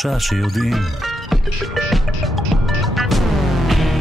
שלושה שיודעים.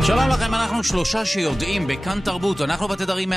שלום לכם, אנחנו שלושה שיודעים בכאן תרבות, אנחנו בתדרים 104.9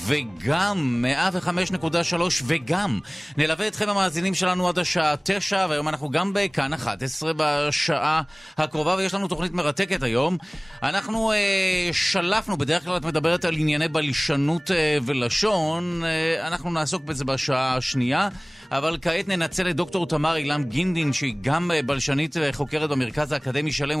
וגם 105.3 וגם נלווה אתכם המאזינים שלנו עד השעה 9 והיום אנחנו גם בכאן 11 בשעה הקרובה ויש לנו תוכנית מרתקת היום. אנחנו אה, שלפנו, בדרך כלל את מדברת על ענייני בלשנות אה, ולשון, אה, אנחנו נעסוק בזה בשעה השנייה. אבל כעת ננצל את דוקטור תמר אילם גינדין, שהיא גם אה, בלשנית וחוקרת במרכז האקדמי שלם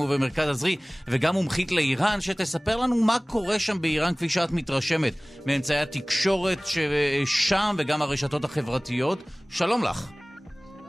ובמרכז עזרי, וגם מומחית לאיראן, שתספר לנו מה קורה שם באיראן כפי שאת מתרשמת מאמצעי התקשורת שם וגם הרשתות החברתיות. שלום לך.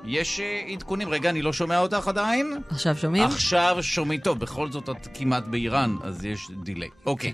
יש אה, עדכונים. רגע, אני לא שומע אותך עדיין. עכשיו שומעים? עכשיו שומעים. טוב, בכל זאת את כמעט באיראן, אז יש דיליי. אוקיי.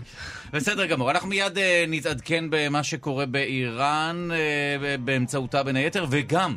בסדר גמור. אנחנו מיד uh, נתעדכן במה שקורה באיראן, uh, באמצעותה בין היתר, וגם...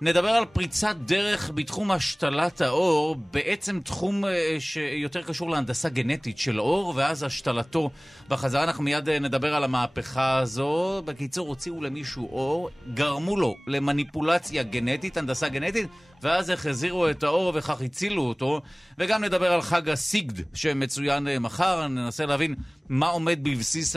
נדבר על פריצת דרך בתחום השתלת העור, בעצם תחום uh, שיותר קשור להנדסה גנטית של עור, ואז השתלתו בחזרה. אנחנו מיד uh, נדבר על המהפכה הזו. בקיצור, הוציאו למישהו עור, גרמו לו למניפולציה גנטית, הנדסה גנטית, ואז איך החזירו את העור וכך הצילו אותו. וגם נדבר על חג הסיגד שמצוין uh, מחר, ננסה להבין מה עומד בבסיס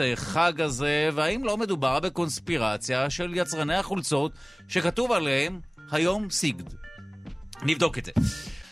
החג הזה, והאם לא מדובר בקונספירציה של יצרני החולצות שכתוב עליהם היום סיגד. נבדוק את זה.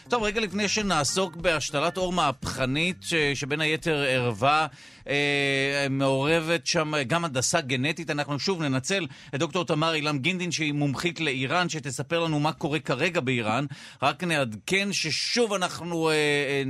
טוב, רגע לפני שנעסוק בהשתלת עור מהפכנית, ש, שבין היתר ערווה, אה, מעורבת שם גם הנדסה גנטית, אנחנו שוב ננצל את דוקטור תמר אילם גינדין, שהיא מומחית לאיראן, שתספר לנו מה קורה כרגע באיראן. רק נעדכן ששוב אנחנו אה, אה,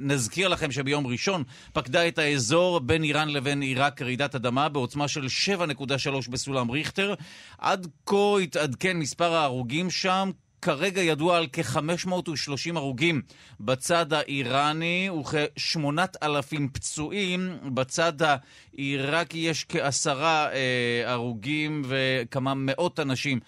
נזכיר לכם שביום ראשון פקדה את האזור בין איראן לבין עיראק רעידת אדמה בעוצמה של 7.3 בסולם ריכטר. עד כה התעדכן מספר ההרוגים שם. כרגע ידוע על כ-530 הרוגים בצד האיראני וכ-8,000 פצועים. בצד העיראקי יש כעשרה אה, הרוגים וכמה מאות אנשים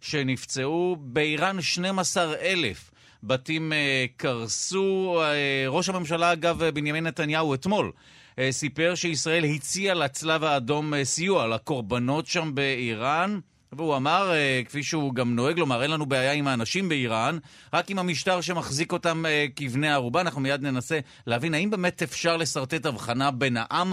שנפצעו. באיראן 12,000. בתים אה, קרסו. אה, ראש הממשלה, אגב, בנימין נתניהו אתמול אה, סיפר שישראל הציעה לצלב האדום אה, סיוע לקורבנות שם באיראן. והוא אמר, אה, כפי שהוא גם נוהג לומר, אין לנו בעיה עם האנשים באיראן, רק עם המשטר שמחזיק אותם אה, כבני ערובה. אנחנו מיד ננסה להבין האם באמת אפשר לשרטט הבחנה בין העם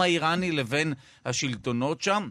האיראני לבין השלטונות שם.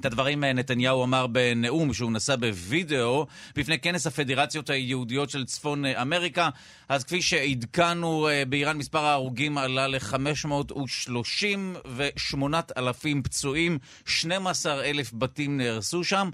את הדברים אה, נתניהו אמר בנאום שהוא נשא בווידאו בפני כנס הפדרציות היהודיות של צפון אה, אמריקה. אז כפי שעדכנו אה, באיראן, מספר ההרוגים עלה ל-530 ו-8,000 פצועים, 12,000 בתים נהרסו שם.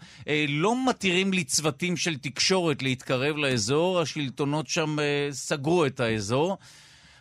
לא מתירים לצוותים של תקשורת להתקרב לאזור, השלטונות שם סגרו את האזור.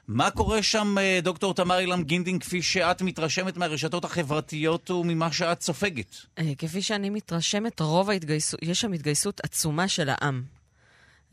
מה קורה שם, אה, דוקטור תמר אילם גינדין, כפי שאת מתרשמת מהרשתות החברתיות וממה שאת סופגת? אה, כפי שאני מתרשמת, רוב ההתגייסות, יש שם התגייסות עצומה של העם.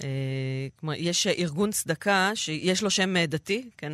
אה, כלומר, יש ארגון צדקה שיש לו שם דתי, כן,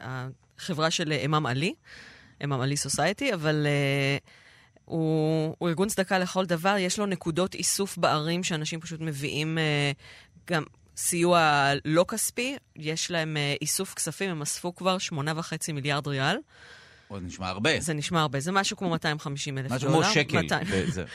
החברה של אמאם עלי, אמאם עלי סוסייטי, אבל... הוא, הוא ארגון צדקה לכל דבר, יש לו נקודות איסוף בערים שאנשים פשוט מביאים גם סיוע לא כספי, יש להם אה, איסוף כספים, הם אספו כבר 8.5 מיליארד ריאל. זה נשמע הרבה. זה נשמע הרבה, זה משהו כמו 250 אלף דולר. משהו כמו שקל. 200,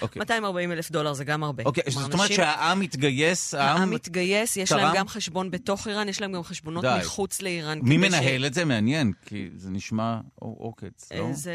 אוקיי. 240 אלף דולר זה גם הרבה. אוקיי, זאת אומרת שהעם מתגייס, העם... העם מתגייס, יש להם גם חשבון בתוך איראן, יש להם גם חשבונות מחוץ לאיראן. מי מנהל את זה? מעניין, כי זה נשמע עוקץ, לא? אה, זה...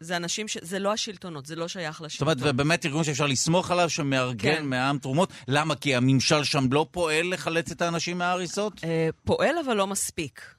זה אנשים ש... זה לא השלטונות, זה לא שייך לשלטון. זאת אומרת, ובאמת ארגון שאפשר לסמוך עליו, שמארגן כן. מהעם תרומות. למה? כי הממשל שם לא פועל לחלץ את האנשים מההריסות? אה, פועל, אבל לא מספיק.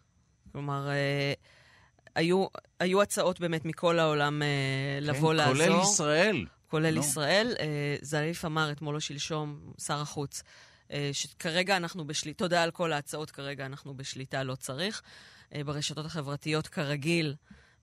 כלומר, אה, היו, היו הצעות באמת מכל העולם אה, כן, לבוא לעזור. כולל ישראל. כולל לא. ישראל. אה, זריף אמר אתמול או שלשום, שר החוץ, אה, שכרגע אנחנו בשליטה, תודה על כל ההצעות, כרגע אנחנו בשליטה, לא צריך. אה, ברשתות החברתיות, כרגיל,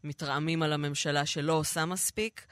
מתרעמים על הממשלה שלא עושה מספיק.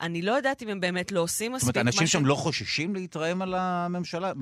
אני לא יודעת אם הם באמת לא עושים מספיק. זאת אומרת, אנשים שם. לא חוששים להתרעם על הממשלה?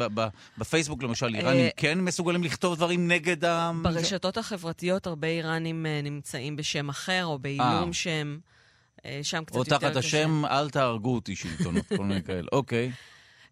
בפייסבוק למשל, איראנים אה, כן מסוגלים לכתוב דברים נגד ה... ברשתות החברתיות הרבה איראנים אה, נמצאים בשם אחר, או באיום אה. שם. שם קצת יותר קשה. או תחת השם, אל תהרגו אותי שלטונות, כל מיני כאלה. אוקיי.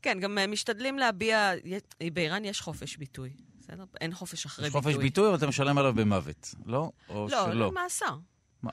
כן, גם משתדלים להביע... באיראן יש חופש ביטוי, בסדר? אין חופש אחרי ביטוי. יש חופש ביטוי, אבל אתה משלם עליו במוות, לא? או לא, שלא? לא, מאסר.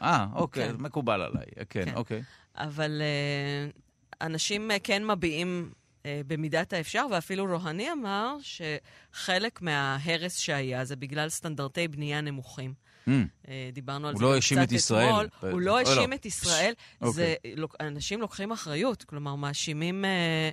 אה, אוקיי, כן. מקובל עליי. כן, כן. אוקיי. אבל uh, אנשים uh, כן מביעים אה, במידת האפשר, ואפילו רוהני אמר שחלק מההרס שהיה זה בגלל סטנדרטי בנייה נמוכים. Mm. אה, דיברנו על זה לא קצת את ישראל. אתמול. ב- הוא לא או האשים לא. את ישראל. אוקיי. זה, אנשים לוקחים אחריות, כלומר, מאשימים, אה,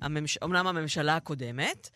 הממש... אומנם הממשלה הקודמת,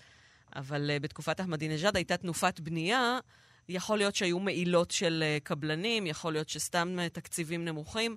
אבל אה, בתקופת אחמדינג'אד הייתה תנופת בנייה. יכול להיות שהיו מעילות של אה, קבלנים, יכול להיות שסתם אה, תקציבים נמוכים,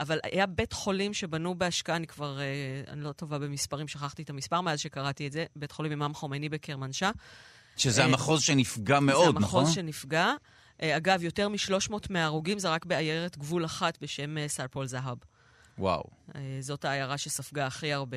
אבל היה בית חולים שבנו בהשקעה, אני כבר, אה, אני לא טובה במספרים, שכחתי את המספר מאז שקראתי את זה, בית חולים אימאם חומייני בקרמנשה. שזה המחוז שנפגע מאוד, זה נכון? המחוז שנפגע. אה, אגב, יותר מ-300 מההרוגים זה רק בעיירת גבול אחת בשם סרפול זהב. וואו. זאת העיירה שספגה הכי הרבה...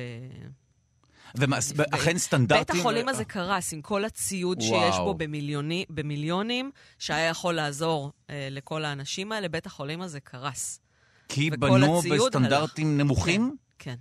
ומה, נפגעים. אכן סטנדרטים... בית החולים הזה קרס עם כל הציוד וואו. שיש בו במיליוני, במיליונים, שהיה יכול לעזור אה, לכל האנשים האלה, בית החולים הזה קרס. כי בנו בסטנדרטים נמוכים? כן.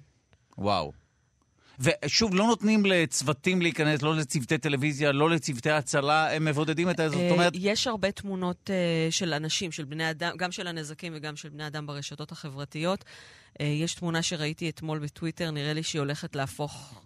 וואו. ושוב, לא נותנים לצוותים להיכנס, לא לצוותי טלוויזיה, לא לצוותי הצלה, הם מבודדים את האזור. זאת אה, אומרת, יש הרבה תמונות אה, של אנשים, של בני אדם, גם של הנזקים וגם של בני אדם ברשתות החברתיות. אה, יש תמונה שראיתי אתמול בטוויטר, נראה לי שהיא הולכת להפוך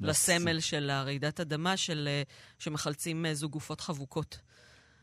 לסמל של הרעידת אדמה, של, אה, שמחלצים אה, זוג גופות חבוקות,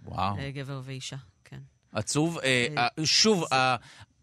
וואו, אה, גבר ואישה. כן. עצוב. אה, אה, אה, שוב, ה-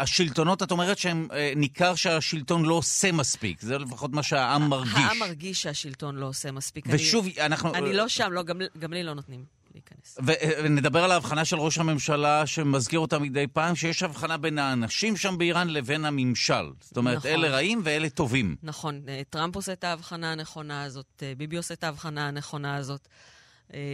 השלטונות, את אומרת שניכר שהשלטון לא עושה מספיק. זה לפחות מה שהעם מרגיש. העם מרגיש שהשלטון לא עושה מספיק. ושוב, אנחנו... אני, אני לא שם, לא, גם, גם לי לא נותנים להיכנס. ונדבר על ההבחנה של ראש הממשלה, שמזכיר אותה מדי פעם, שיש הבחנה בין האנשים שם באיראן לבין הממשל. זאת אומרת, נכון. אלה רעים ואלה טובים. נכון, אה, טראמפ עושה את ההבחנה הנכונה הזאת, אה, ביבי עושה את ההבחנה הנכונה הזאת.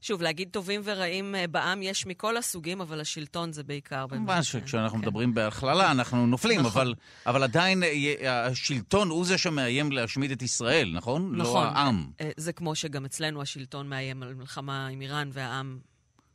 אני- שוב, להגיד טובים ורעים אה, בעם יש מכל הסוגים, אבל השלטון זה בעיקר. כמובן שכשאנחנו כן. מדברים בהכללה, אנחנו נופלים, נכון. אבל, אבל עדיין אה, השלטון הוא זה שמאיים להשמיד את ישראל, נכון? לא נכון. העם. אה, זה כמו שגם אצלנו השלטון מאיים על מלחמה עם איראן, והעם...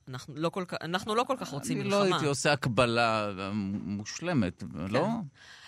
אנחנו לא כל כך, אנחנו לא כל כך רוצים אני מלחמה. לא הייתי עושה הקבלה מושלמת, לא?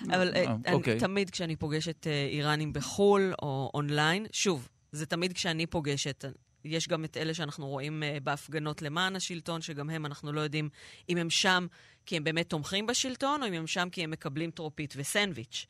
אבל אה, אה, אני, אוקיי. תמיד כשאני פוגשת איראנים בחו"ל או אונליין, שוב, זה תמיד כשאני פוגשת. יש גם את אלה שאנחנו רואים אה, בהפגנות למען השלטון, שגם הם, אנחנו לא יודעים אם הם שם כי הם באמת תומכים בשלטון, או אם הם שם כי הם מקבלים טרופית וסנדוויץ'.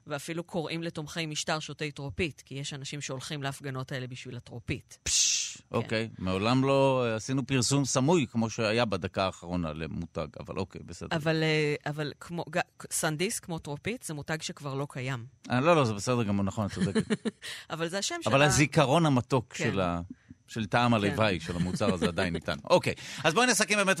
ואפילו קוראים לתומכי משטר שותי טרופית, כי יש אנשים שהולכים להפגנות האלה בשביל הטרופית. פשש, אוקיי. מעולם לא אה, עשינו פרסום סמוי, כמו שהיה בדקה האחרונה למותג, אבל אוקיי, בסדר. אבל, אה, אבל כמו, סנדיס, כמו טרופית, זה מותג שכבר לא קיים. אה, לא, לא, זה בסדר גמור, נכון, את צודקת. אבל זה השם של אבל ה... הזיכרון המתוק כן. של ה... של טעם הלוואי של המוצר הזה עדיין איתנו. אוקיי, אז בואי נסכם באמת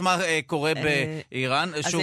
מה אה, קורה אה, באיראן. שוב,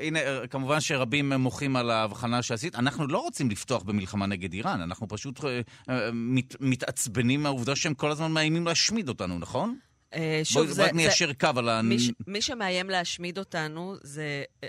הנה, כמובן שרבים מוחים על ההבחנה שעשית. אנחנו לא רוצים לפתוח במלחמה נגד איראן, אנחנו פשוט אה, מת, מתעצבנים מהעובדה שהם כל הזמן מאיימים להשמיד אותנו, נכון? אה, שוב, בואי זה... בואי ניישר קו על ה... מי, ש- מי שמאיים להשמיד אותנו, זה אה,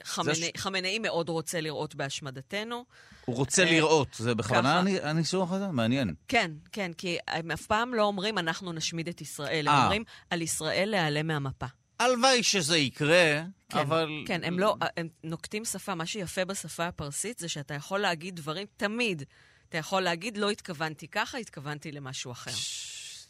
חמינאי, ש- מאוד רוצה לראות בהשמדתנו. הוא רוצה אה, לראות, זה בכוונה הניסוח הזה? מעניין. כן, כן, כי הם אף פעם לא אומרים, אנחנו נשמיד את ישראל. הם. אומרים, על ישראל להיעלם מהמפה. הלוואי שזה יקרה, כן, אבל... כן, הם לא, הם נוקטים שפה, מה שיפה בשפה הפרסית זה שאתה יכול להגיד דברים תמיד. אתה יכול להגיד, לא התכוונתי ככה, התכוונתי למשהו אחר.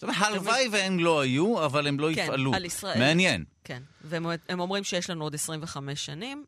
זאת אומרת, הלוואי והם לא היו, אבל הם לא כן, יפעלו. על ישראל. מעניין. כן, והם הם אומרים שיש לנו עוד 25 שנים.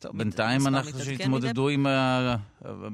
טוב, בינתיים אנחנו מתעדכן שיתמודדו עם ה-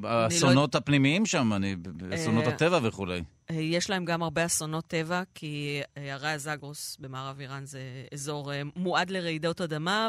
האסונות הפנימיים שם, אני- אסונות אה, הטבע וכולי. אה, יש להם גם הרבה אסונות טבע, כי אה, הרי הזגרוס במערב איראן זה אזור מועד לרעידות אדמה,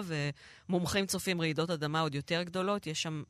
ומומחים צופים רעידות אדמה עוד יותר גדולות. יש שם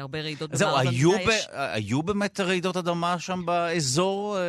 הרבה רעידות זהו, במערב היו, המדינה. ב... יש- היו באמת רעידות אדמה שם באזור, אה,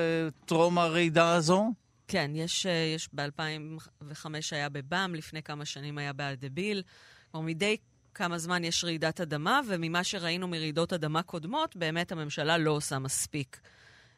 טרום הרעידה הזו? כן, יש, אה, יש ב-2005 היה בבאם, לפני כמה שנים היה באלדביל. כלומר, מדי כמה זמן יש רעידת אדמה, וממה שראינו מרעידות אדמה קודמות, באמת הממשלה לא עושה מספיק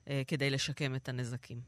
אה, כדי לשקם את הנזקים.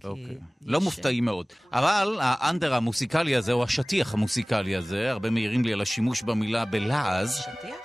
כי אוקיי. יש- לא מופתעים מאוד. אבל האנדר המוסיקלי הזה, או השטיח המוסיקלי הזה, הרבה מעירים לי על השימוש במילה בלעז. שטיח?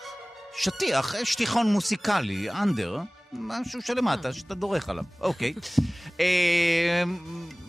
שטיח, אה, שטיחון מוסיקלי, אנדר, משהו שלמטה, שאתה דורך עליו. אוקיי. אה,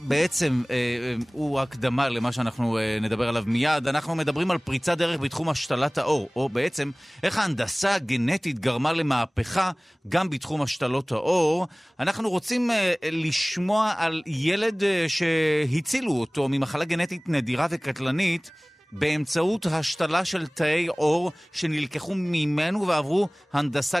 בעצם אה, אה, הוא הקדמה למה שאנחנו אה, נדבר עליו מיד. אנחנו מדברים על פריצת דרך בתחום השתלת העור, או בעצם איך ההנדסה הגנטית גרמה למהפכה גם בתחום השתלות העור. אנחנו רוצים אה, לשמוע על ילד אה, שהצילו אותו ממחלה גנטית נדירה וקטלנית. באמצעות השתלה של תאי עור שנלקחו ממנו ועברו הנדסה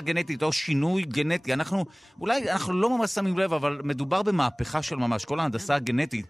גנטית או שינוי גנטי. אנחנו, אולי אנחנו לא ממש שמים לב, אבל מדובר במהפכה של ממש. כל ההנדסה הגנטית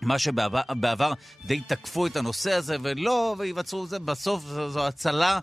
מה שבעבר די תקפו את הנושא הזה, ולא, את זה, בסוף זו, זו הצלה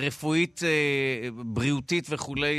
רפואית, אה, בריאותית וכולי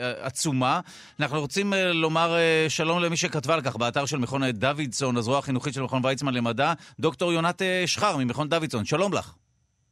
אה, עצומה. אנחנו רוצים לומר שלום למי שכתבה על כך באתר של מכון דוידסון, הזרוע החינוכית של מכון ויצמן למדע, דוקטור יונת שחר ממכון דוידסון. שלום לך.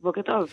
בוקר טוב.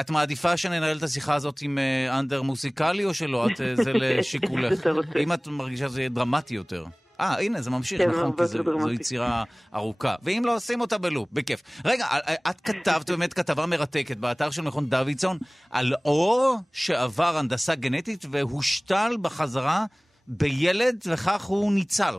את מעדיפה שננהל את השיחה הזאת עם אנדר מוסיקלי או שלא? את, זה לשיקולך. אם את מרגישה שזה יהיה דרמטי יותר. אה, הנה, זה ממשיך, כן, נכון, כי זו, זו יצירה ארוכה. ואם לא, שים אותה בלופ, בכיף. רגע, את כתבת באמת כתבה מרתקת באתר של מכון דוידסון על אור שעבר הנדסה גנטית והושתל בחזרה בילד, וכך הוא ניצל.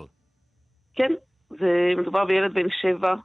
כן, זה מדובר בילד בן שבע,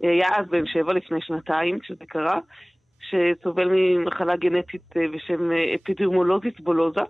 היה אז בן שבע לפני שנתיים, כשזה קרה, שסובל ממחלה גנטית אה, בשם אה, אפידרמולוזית בולוזה.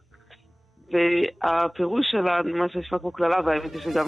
והפירוש שלה, מה שנשמע כמו קללה, והאמת היא שגם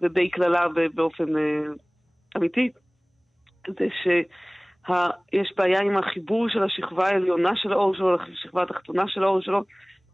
זה די קללה באופן אה, אמיתי, זה שיש בעיה עם החיבור של השכבה העליונה של האור שלו לשכבה התחתונה של האור שלו,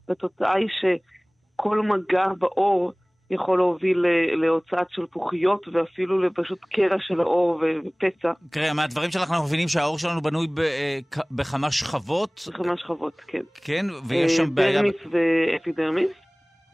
והתוצאה היא שכל מגע באור יכול להוביל להוצאת שלפוחיות ואפילו לפשוט קרע של האור ופצע. תראה, מהדברים שלך אנחנו מבינים שהאור שלנו בנוי אה, בכמה שכבות? בכמה שכבות, כן. כן, ויש שם בעיה... דרמיס ואפידרמיס.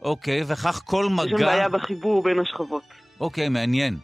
אוקיי, וכך כל מגע... יש שם בעיה בחיבור בין השכבות. אוקיי, מעניין.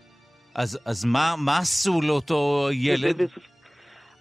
אז, אז מה, מה עשו לאותו ילד?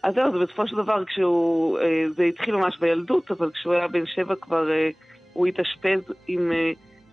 אז זהו, זה בסופו של דבר כשהוא... אה, זה התחיל ממש בילדות, אבל כשהוא היה בן שבע כבר אה, הוא התאשפז עם...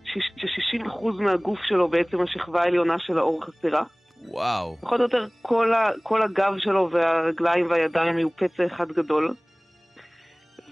ש-60% מהגוף שלו בעצם השכבה העליונה של האור חסרה. וואו. פחות או יותר כל, ה, כל הגב שלו והרגליים והידיים היו פצע אחד גדול.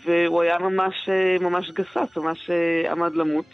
והוא היה ממש, ממש גסס, ממש אה, עמד למות.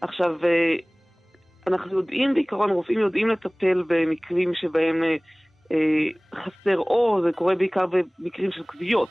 עכשיו, אה, אנחנו יודעים בעיקרון, רופאים יודעים לטפל במקרים שבהם אה, חסר אור, זה קורה בעיקר במקרים של כוויות.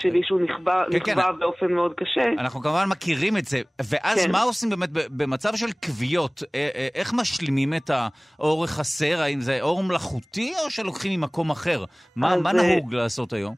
כשמישהו נכבה, כן, נכבה כן. באופן מאוד קשה. אנחנו כמובן מכירים את זה. ואז כן. מה עושים באמת במצב של כוויות? אה, אה, איך משלימים את האור החסר? האם זה אור מלאכותי או שלוקחים ממקום אחר? מה, מה אה, נהוג לעשות היום?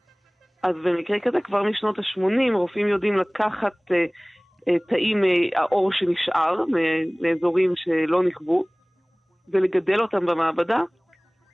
אז במקרה כזה, כבר משנות ה-80, רופאים יודעים לקחת אה, אה, תאים אה, האור שנשאר מאזורים שלא נכבו, ולגדל אותם במעבדה,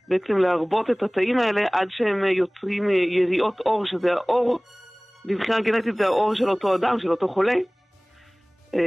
בעצם להרבות את התאים האלה עד שהם יוצרים יריעות אור, שזה האור מבחינה גנטית זה האור של אותו אדם, של אותו חולה, אה,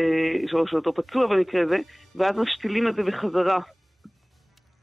של, של אותו פצוע במקרה הזה, ואז משתילים את זה בחזרה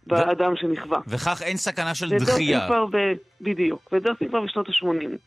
באדם שנכווה. וכך אין סכנה של דחייה. ב... בדיוק, ואת זה עושים כבר בשנות ה-80.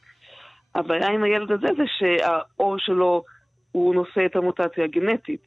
הבעיה עם הילד הזה זה שהאור שלו, הוא נושא את המוטציה הגנטית.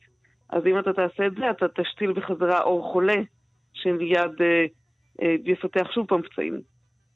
אז אם אתה תעשה את זה, אתה תשתיל בחזרה אור חולה, שמיד אה, אה, יפתח שוב פעם פצעים.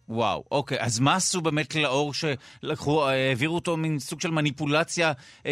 וואו, אוקיי. אז מה עשו באמת לאור שלקחו, אה, העבירו אותו מין סוג של מניפולציה אה,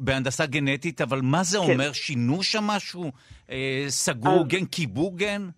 בהנדסה גנטית, אבל מה זה כן. אומר? שינו שם משהו? אה, סגרו אז, גן, קיבו גן?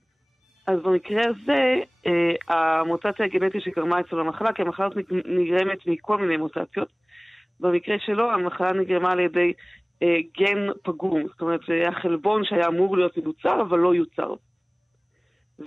אז במקרה הזה, אה, המוטציה הגנטית שגרמה אצלו למחלה, כי המחלה נגרמת מכל מיני מוטציות. במקרה שלו, המחלה נגרמה על ידי אה, גן פגום. זאת אומרת, זה היה חלבון שהיה אמור להיות מיוצר, אבל לא יוצר.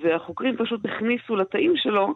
והחוקרים פשוט הכניסו לתאים שלו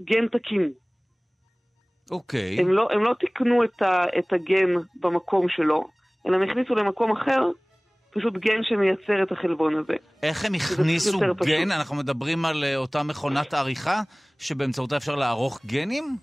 גן תקין. אוקיי. הם לא, הם לא תיקנו את, ה, את הגן במקום שלו, אלא הם הכניסו למקום אחר פשוט גן שמייצר את החלבון הזה. איך הם הכניסו גן? פשוט. אנחנו מדברים על uh, אותה מכונת העריכה, שבאמצעותה אפשר לערוך גנים?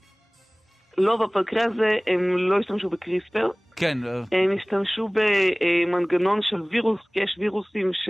לא, במקרה הזה הם לא השתמשו בקריספר. כן. הם השתמשו במנגנון של וירוס, כי יש וירוסים ש...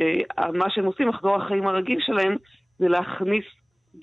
אה, מה שהם עושים, מחזור החיים הרגיל שלהם, זה להכניס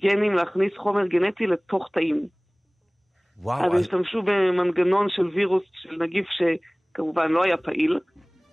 גנים, להכניס חומר גנטי לתוך תאים. וואו. אז הם השתמשו במנגנון של וירוס, של נגיף שכמובן לא היה פעיל,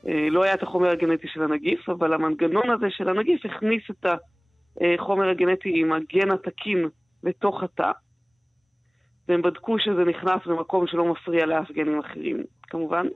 אה, לא היה את החומר הגנטי של הנגיף, אבל המנגנון הזה של הנגיף הכניס את החומר הגנטי עם הגן התקין לתוך התא, והם בדקו שזה נכנס במקום שלא מפריע לאף גנים אחרים, כמובן.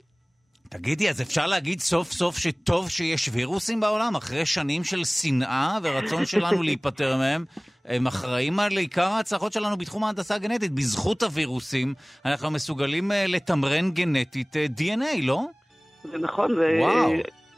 תגידי, אז אפשר להגיד סוף סוף שטוב שיש וירוסים בעולם? אחרי שנים של שנאה ורצון שלנו להיפטר מהם, הם אחראים על עיקר ההצלחות שלנו בתחום ההנדסה הגנטית. בזכות הווירוסים אנחנו מסוגלים אה, לתמרן גנטית אה, DNA, לא? זה נכון, זה...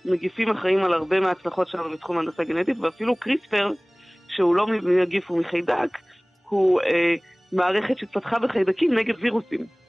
נגיפים אחראים על הרבה מההצלחות שלנו בתחום ההנדסה הגנטית, ואפילו קריספר, שהוא לא מנגיף ומחיידק, הוא אה, מערכת שהתפתחה בחיידקים נגד וירוסים.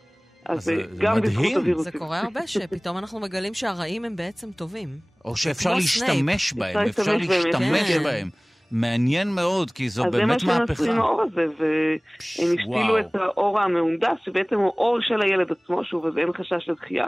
אז זה- אה, זה גם. בזכות הווירוסים. זה קורה הרבה, שפתאום אנחנו מגלים שהרעים הם בעצם טובים. או שאפשר להשתמש. בהם, אפשר להשתמש בהם, כן. בהם. מעניין מאוד, כי זו אז זה מה באמת שהם עשו מהפכה. עם האור הזה, והם השתילו וואו. את האור המהונדס, שבעצם הוא אור של הילד עצמו, שוב, אז אין חשש לדחייה,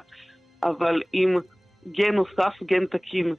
אבל עם גן נוסף, גן תקין,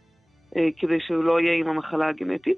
אה, כדי שהוא לא יהיה עם המחלה הגנטית.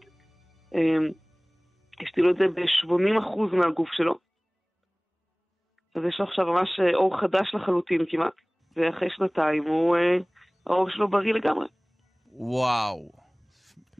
אה, השתילו את זה ב-80% מהגוף שלו. אז יש לו עכשיו ממש אה, עור חדש לחלוטין כמעט, ואחרי שנתיים הוא, אה, העור שלו בריא לגמרי. וואו.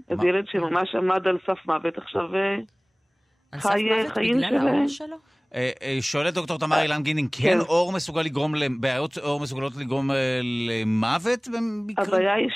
אז מה? ילד שממש עמד על סף מוות עכשיו... אה, על חי- סף מוות בגלל העור שלו? אה, אה, שואלת דוקטור תמר אילן גינינג, כן כן. עור מסוגל לגרום, ל- בעיות עור מסוגלות לגרום אה, למוות במקרים? הבעיה היא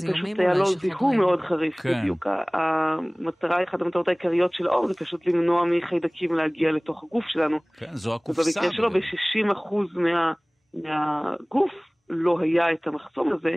שפשוט היה לו זיהום. מאוד חריף, כן. בדיוק. המטרה, אחת המטרות העיקריות של האור זה פשוט למנוע מחיידקים להגיע לתוך הגוף שלנו. כן, זו הקופסה. ובמקרה שלו, בגלל- ב-60% מה, מהגוף לא היה את המחסום הזה,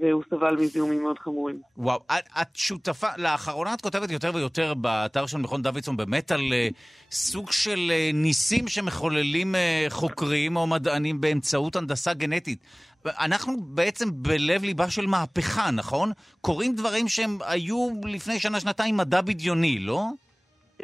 והוא סבל מזיהומים מאוד חמורים. וואו, את, את שותפה, לאחרונה את כותבת יותר ויותר באתר של מכון דוידסון באמת על uh, סוג של uh, ניסים שמחוללים uh, חוקרים או מדענים באמצעות הנדסה גנטית. אנחנו בעצם בלב ליבה של מהפכה, נכון? קורים דברים שהם היו לפני שנה-שנתיים מדע בדיוני, לא?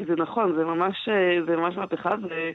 זה נכון, זה ממש, זה ממש מהפכה. זה,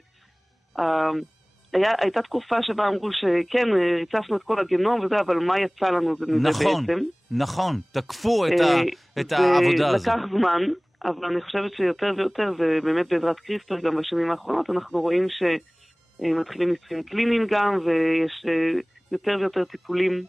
היה, הייתה תקופה שבה אמרו שכן, אה, ריצפנו את כל הגנום וזה, אבל מה יצא לנו זה מזה נכון, בעצם? נכון, תקפו את, אה, ה, את העבודה הזאת. לקח זמן, אבל אני חושבת שיותר ויותר, ובאמת בעזרת קריספר גם בשנים האחרונות, אנחנו רואים שמתחילים ניסויים קליניים גם, ויש אה, יותר ויותר טיפולים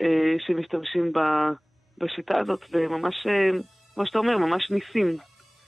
אה, שמשתמשים ב- בשיטה הזאת, וממש, אה, כמו שאתה אומר, ממש ניסים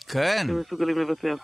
כן. שמסוגלים לבצע.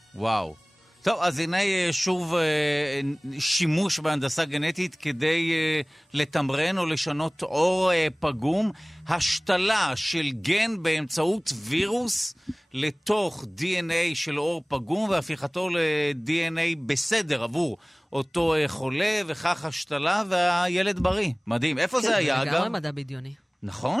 וואו. טוב, אז הנה אה, שוב אה, שימוש בהנדסה גנטית כדי אה, לתמרן או לשנות עור אה, פגום. השתלה של גן באמצעות וירוס לתוך DNA של עור פגום והפיכתו ל-DNA בסדר עבור אותו אה, חולה, וכך השתלה והילד בריא. מדהים. איפה זה היה, לגמרי אגב? מדע בדיוני. נכון?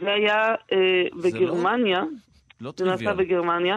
זה היה אה, בגרמניה, לא זה נעשה. בגרמניה,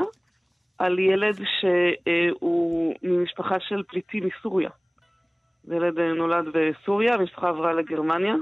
על ילד שהוא ממשפחה של פליטים מסוריה. זה ילד אה, נולד בסוריה, המשפחה עברה לגרמניה,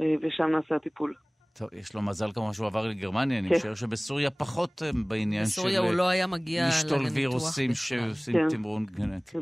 אה, ושם נעשה הטיפול. טוב, יש לו מזל כמובן שהוא עבר לגרמניה, אני כן. משער שבסוריה פחות אה, בעניין של... בסוריה הוא לא היה מגיע לשתול לניתוח וירוסים בכלל. שעושים כן. תמרון גנטי.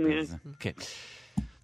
כן.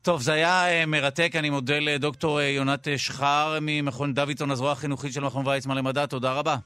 טוב, זה היה אה, מרתק, אני מודה לדוקטור אה, יונת אה, שחר ממכון דוידסון, הזרוע החינוכית של מכון ויצמן למדע, תודה רבה.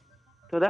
תודה.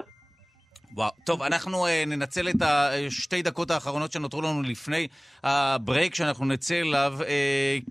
וואו. טוב, אנחנו uh, ננצל את השתי דקות האחרונות שנותרו לנו לפני הברייק שאנחנו נצא אליו uh,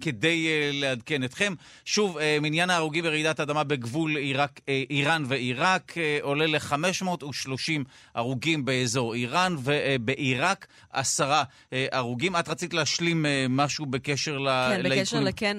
כדי uh, לעדכן אתכם. שוב, uh, מניין ההרוגים ברעידת אדמה בגבול עיראק, uh, איראן ועיראק uh, עולה ל-530 הרוגים באזור איראן, ובעיראק עשרה uh, הרוגים. את רצית להשלים uh, משהו בקשר ל... כן, בקשר? לכן,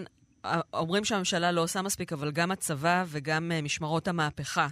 אומרים שהממשלה לא עושה מספיק, אבל גם הצבא וגם אה, משמרות המהפכה,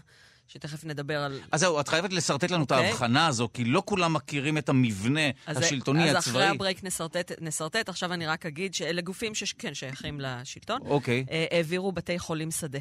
שתכף נדבר על... אז זהו, את חייבת לשרטט לנו את אוקיי. ההבחנה הזו, כי לא כולם מכירים את המבנה אז- השלטוני אז הצבאי. אחרי הברייק נסרטט, נסרטט, עכשיו אני רק אגיד שאלה גופים שכן שייכים לשלטון. אוקיי. אה, העבירו בתי חולים שדה.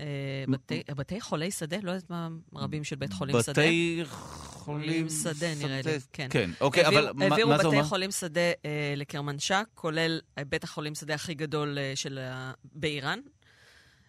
אה, בתי, בתי חולי שדה? לא יודעת מה רבים של בית חולים שדה. בתי חולים שדה, נראה לי, כן. כן, אוקיי, אבל מה- העבירו מה זה בתי אומר? חולים שדה אה, לקרמנשק, כולל אה, בית החולים שדה הכי גדול אה, של, ה- באיראן.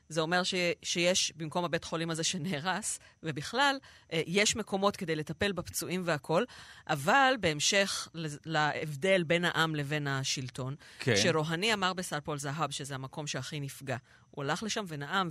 זה אומר ש, שיש, במקום הבית חולים הזה שנהרס, ובכלל, אה, יש מקומות כדי לטפל בפצועים והכול, אבל בהמשך להבדל בין העם לבין השלטון, כן. כשרוהני אמר בסלפול זהב, שזה המקום שהכי נפגע, הוא הלך לשם ונאם,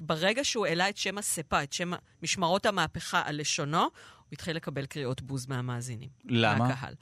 וברגע שהוא העלה את שם הספה, את שם משמרות המהפכה על לשונו, הוא התחיל לקבל קריאות בוז מהמאזינים. למה? מהקהל.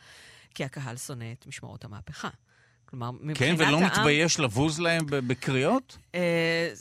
כי הקהל שונא את משמרות המהפכה. כלומר, כן, מבחינת ולא העם... מתבייש לבוז להם בקריאות? אה,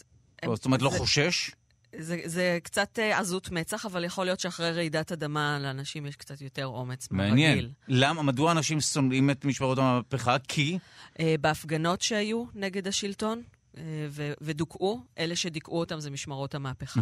זאת אומרת, לא זה- חושש? זה, זה קצת אה, עזות מצח, אבל יכול להיות שאחרי רעידת אדמה לאנשים יש קצת יותר אומץ מעניין. מהרגיל. למה, מדוע אנשים שונאים את משמרות המהפכה? כי? אה, בהפגנות שהיו נגד השלטון אה, ו- ודוכאו, אלה שדיכאו אותם זה משמרות המהפכה.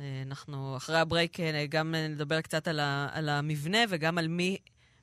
אה, אנחנו אחרי הברייק גם נדבר קצת על, ה- על המבנה וגם על מי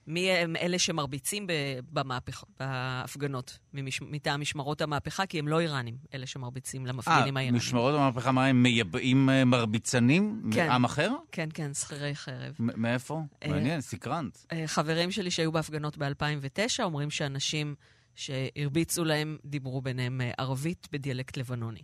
מי הם אלה שמרביצים במהפכ... בהפגנות ממש... מטעם משמרות המהפכה, כי הם לא איראנים, אלה שמרביצים למפגינים אה, האיראנים. משמרות המהפכה, מה, הם מייבאים אה, מרביצנים כן, מעם אחר? כן, כן, שכירי חרב. מאיפה? מעניין, סקרנט. חברים שלי שהיו בהפגנות ב-2009 אומרים שאנשים שהרביצו להם דיברו ביניהם ערבית בדיאלקט לבנוני.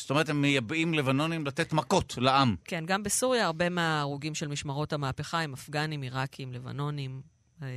זאת אומרת, הם מייבאים לבנונים לתת מכות לעם. כן, גם בסוריה הרבה מההרוגים של משמרות המהפכה הם אפגנים, עיראקים, לבנונים. אה,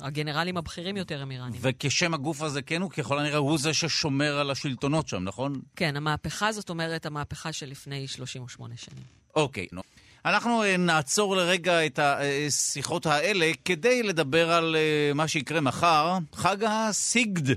הגנרלים הבכירים יותר הם איראנים. וכשם הגוף הזה, כן, הוא ככל הנראה הוא זה ששומר על השלטונות שם, נכון? כן, המהפכה זאת אומרת המהפכה שלפני 38 שנים. אוקיי, נו. אנחנו אה, נעצור לרגע את השיחות האלה כדי לדבר על אה, מה שיקרה מחר, חג הסיגד.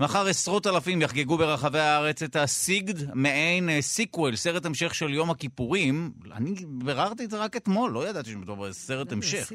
מחר עשרות אלפים יחגגו ברחבי הארץ את הסיגד, מעין sequel, אה, סרט המשך של יום הכיפורים. אני ביררתי את זה רק אתמול, לא ידעתי שמדובר בסרט לא, המשך.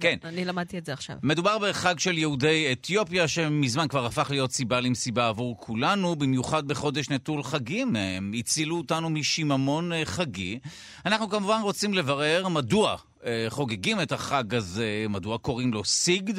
כן. אני למדתי את זה עכשיו. מדובר בחג של יהודי אתיופיה, שמזמן כבר הפך להיות סיבה למסיבה עבור כולנו, במיוחד בחודש נטול חגים. הם הצילו אותנו משיממון אה, חגי. אנחנו כמובן רוצים לברר מדוע אה, חוגגים את החג הזה, מדוע קוראים לו סיגד,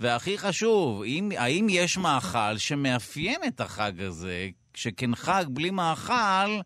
והכי חשוב, אם, האם יש מאכל שמאפיין את החג הזה, שכן חג בלי מאכל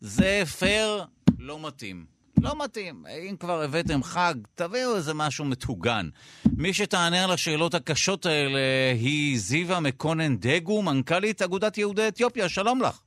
זה פייר לא מתאים. לא מתאים. אם כבר הבאתם חג, תביאו איזה משהו מטוגן. מי שתענה על השאלות הקשות האלה היא זיווה מקונן דגו, מנכ"לית אגודת יהודי אתיופיה. שלום לך.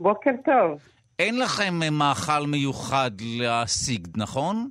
בוקר טוב. אין לכם מאכל מיוחד להשיג, נכון?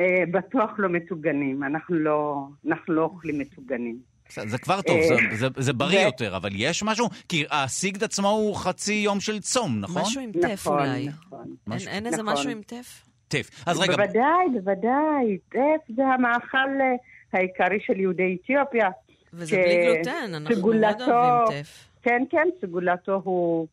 אה, בטוח לא מטוגנים. אנחנו לא, אנחנו לא אוכלים מטוגנים. זה כבר טוב, זה, אה, זה, זה בריא ו... יותר, אבל יש משהו? כי הסיגד עצמו הוא חצי יום של צום, נכון? משהו עם טף נכון, אולי. נכון. אין, משהו... אין איזה נכון. משהו עם טף? טף. אז רגע... בוודאי, בוודאי. טף זה המאכל אה, העיקרי של יהודי אתיופיה. וזה ש... בלי גלוטן, אנחנו מאוד אוהבים טף. כן, כן, סגולתו הוא,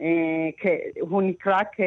אה, כ... הוא נקרא כ...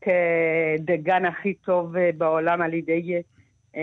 כדגן הכי טוב אה, בעולם על ידי... אה,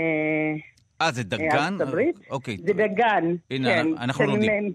אה, זה דגן? ארצות הברית. אוקיי. זה דגן, הנה, כן. אנחנו לומדים.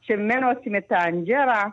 שממנו עושים את האנג'רה.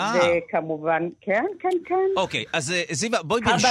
אה. וכמובן, כן, כן, כן. אוקיי, אז אה, זיווה, בואי ברש...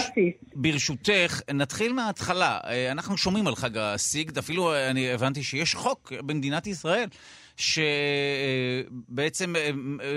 ברשותך, נתחיל מההתחלה. אה, אנחנו שומעים על חג הסיגד, אפילו אני הבנתי שיש חוק במדינת ישראל שבעצם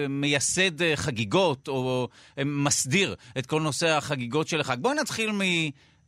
מייסד חגיגות, או מסדיר את כל נושא החגיגות של החג. בואי נתחיל מ...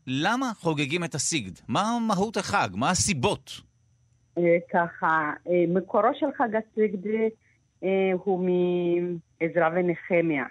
למה חוגגים את הסיגד? מה מהות החג? מה הסיבות? ככה, מקורו של חג הסיגד הוא מעזרא ונחמיה,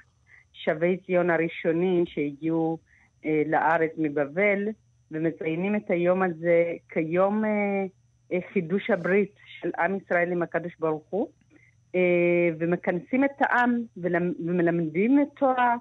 שבי ציון הראשונים שהגיעו לארץ מבבל, ומציינים את היום הזה כיום חידוש הברית של עם ישראל עם הקדוש ברוך הוא, ומכנסים את העם ומלמדים את תורה,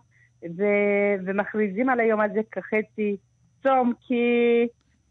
ומכריזים על היום הזה כחצי צום, כי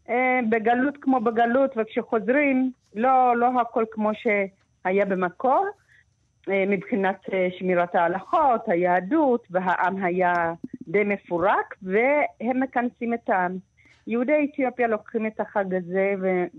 אה, בגלות כמו בגלות, וכשחוזרים, לא, לא הכל כמו שהיה במקור, אה, מבחינת אה, שמירת ההלכות, היהדות, והעם היה די מפורק, והם מכנסים את העם. יהודי אתיופיה לוקחים את החג הזה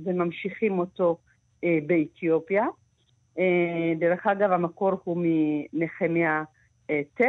וממשיכים אותו אה, באתיופיה. אה, דרך אגב, המקור הוא מנחמיה אה, ט'.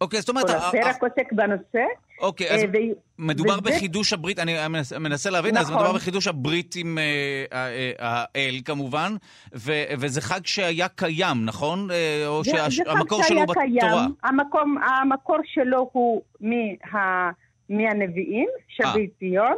אוקיי, זאת אומרת... כל הפרק עוסק בנושא. אוקיי, אז ו... מדובר וזה... בחידוש הברית, אני מנסה, להבין, נכון. אז מדובר בחידוש הברית עם uh, האל כמובן, ו, וזה חג שהיה קיים, נכון? או שהמקור שלו בתורה. המקום, המקור שלו הוא מה, מהנביאים, שבי ציון,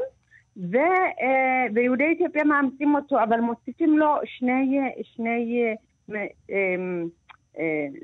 ו, ויהודי אתיופיה מאמצים אותו, אבל מוסיפים לו שני, שני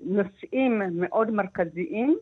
נושאים מאוד מרכזיים.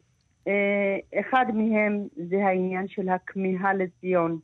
אה, אחד מהם זה העניין של הכמיהה לציון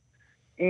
אה,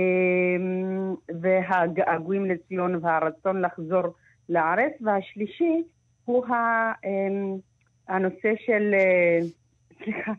והגעגועים לציון והרצון לחזור לארץ, והשלישי הוא אה, הנושא של, סליחה,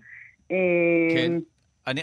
כן. אני,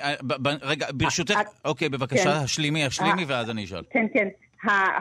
רגע, ברשותך, אוקיי, בבקשה, כן. השלימי, השלימי, ואז אני אשאל. כן, כן.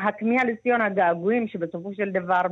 הכמיהה לציון, הגעגועים, שבסופו של דבר,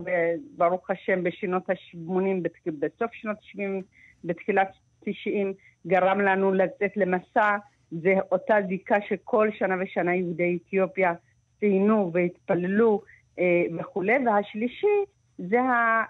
ברוך השם, בשנות ה-80, בסוף שנות ה-70, בתחילת 90 גרם לנו לצאת למסע, זה אותה זיקה שכל שנה ושנה יהודי אתיופיה ציינו והתפללו אה, וכולי, והשלישי זה אה,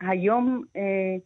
היום אה,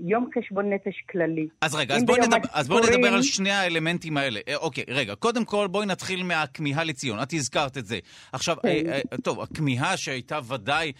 יום חשבון נפש כללי. אז רגע, אז בואי נדבר, בוא נדבר על שני האלמנטים האלה. אה, אוקיי, רגע, קודם כל בואי נתחיל מהכמיהה לציון. את הזכרת את זה. עכשיו, כן. אה, אה, טוב, הכמיהה שהייתה ודאי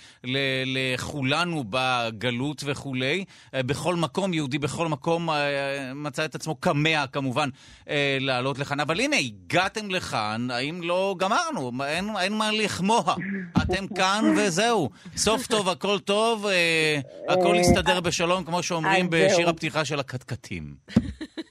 לכולנו בגלות וכולי, אה, בכל מקום, יהודי בכל מקום אה, מצא את עצמו כמה כמובן אה, לעלות לכאן. אבל הנה, הגעתם לכאן, האם לא גמרנו? אין, אין מה לכמוה. אתם כאן וזהו. סוף טוב, הכל טוב, אה, הכל יסתדר בשלום. כמו שאומרים בשיר הפתיחה של הקטקטים.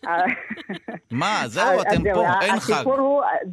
מה, זהו, אתם פה, אין חג.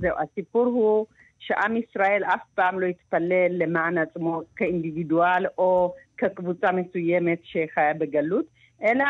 זהו, הסיפור הוא שעם ישראל אף פעם לא התפלל למען עצמו כאינדיבידואל או כקבוצה מסוימת שחיה בגלות, אלא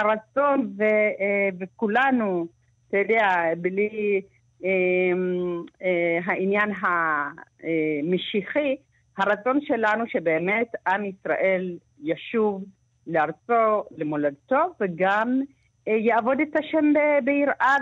הרצון אה, וכולנו, אתה יודע, בלי אמ, אה, העניין המשיחי, הרצון שלנו שבאמת עם ישראל ישוב לארצו, למולדתו, וגם אה, יעבוד את השם ביראה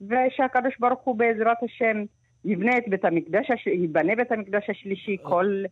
ושהקדוש ברוך הוא בעזרת השם יבנה את בית המקדש, יבנה בית המקדש השלישי. כל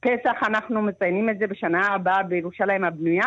פסח אנחנו מציינים את זה בשנה הבאה בירושלים הבנויה.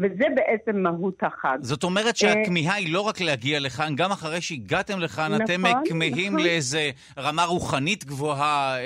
וזה בעצם מהות החג. זאת אומרת אה, שהכמיהה היא לא רק להגיע לכאן, גם אחרי שהגעתם לכאן, נכון, אתם כמהים נכון. לאיזה רמה רוחנית גבוהה,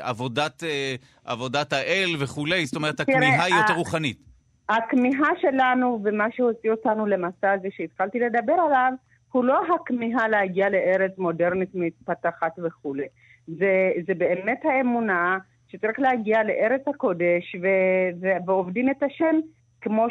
עבודת, עבודת האל וכולי, זאת אומרת, הכמיהה היא יותר רוחנית. הכמיהה שלנו ומה שהוציא אותנו למסע הזה שהתחלתי לדבר עליו, הוא לא הכמיהה להגיע לארץ מודרנית מתפתחת וכולי. זה, זה באמת האמונה שצריך להגיע לארץ הקודש ו, ו, ועובדים את השם כמו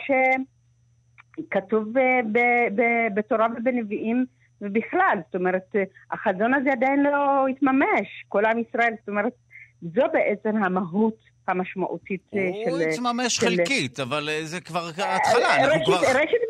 שכתוב ב, ב, ב, בתורה ובנביאים ובכלל. זאת אומרת, החזון הזה עדיין לא התממש, כל עם ישראל. זאת אומרת, זו בעצם המהות המשמעותית אה, של... הוא התממש חלקית, אבל אה, זה כבר התחלה, אנחנו כבר... ראשית,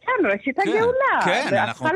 כן, ראשית כן, הגאולה. כן, אנחנו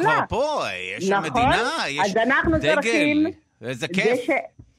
כבר פה, יש נכון, מדינה, יש דגל, איזה כיף.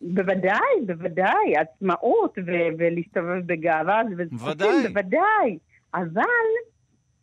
בוודאי, בוודאי, עצמאות ולהסתובב בגאווה, בוודאי, בוודאי, אבל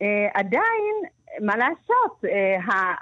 אה, עדיין מה לעשות, אה,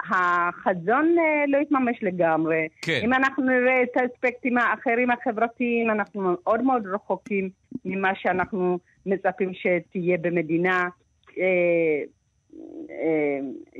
החזון אה, לא התממש לגמרי. כן. אם אנחנו נראה את האספקטים האחרים החברתיים, אנחנו מאוד מאוד רחוקים ממה שאנחנו מצפים שתהיה במדינה אה,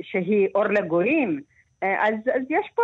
שהיא אור לגויים. אז, אז יש פה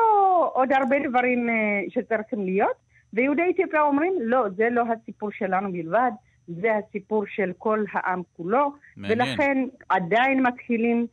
עוד הרבה דברים שצריכים להיות, ויהודי אתיופיה אומרים, לא, זה לא הסיפור שלנו בלבד, זה הסיפור של כל העם כולו, מעניין. ולכן עדיין מתחילים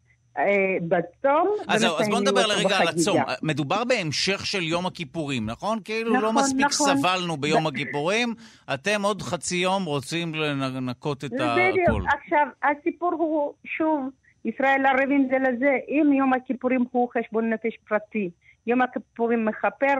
בצום. אז אז בוא נדבר לרגע על הצום. מדובר בהמשך של יום הכיפורים, נכון? כאילו לא נכון, לא מספיק נכון. סבלנו ביום הכיפורים, אתם עוד חצי יום רוצים לנקות את הכול. בדיוק. עכשיו, הסיפור הוא, שוב, ישראל ערבים זה לזה. אם יום הכיפורים הוא חשבון נפש פרטי, יום הכיפורים מכפר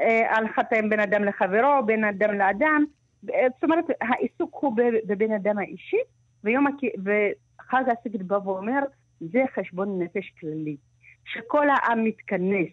אה, על חטאים בין אדם לחברו, בין אדם לאדם, אה, זאת אומרת, העיסוק הוא בבין אדם האישי, ויום. וחג הסיגד בא ואומר, זה חשבון נפש כללי. שכל העם מתכנס,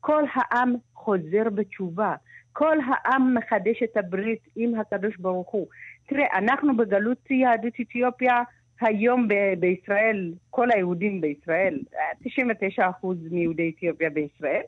כל העם חוזר בתשובה, כל העם מחדש את הברית עם הקדוש ברוך הוא. תראה, אנחנו בגלות יהדות אתיופיה, היום ב- בישראל, כל היהודים בישראל, 99% מיהודי אתיופיה בישראל,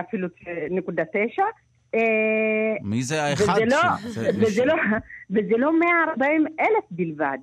אפילו נקודה תשע. אה, מי זה האחד? וזה, לא, זה וזה, לא, וזה לא 140 אלף בלבד.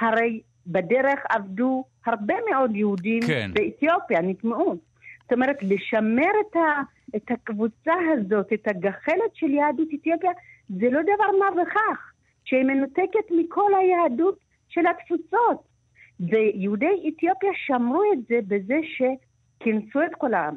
הרי בדרך עבדו הרבה מאוד יהודים כן. באתיופיה, נטמעו. זאת אומרת, לשמר את, ה, את הקבוצה הזאת, את הגחלת של יהדות אתיופיה, זה לא דבר מה וכך, שהיא מנותקת מכל היהדות של התפוצות. ויהודי אתיופיה שמרו את זה בזה שכינסו את כל העם.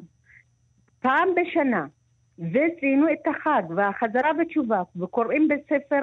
פעם בשנה, וציינו את החג והחזרה בתשובה, וקוראים בספר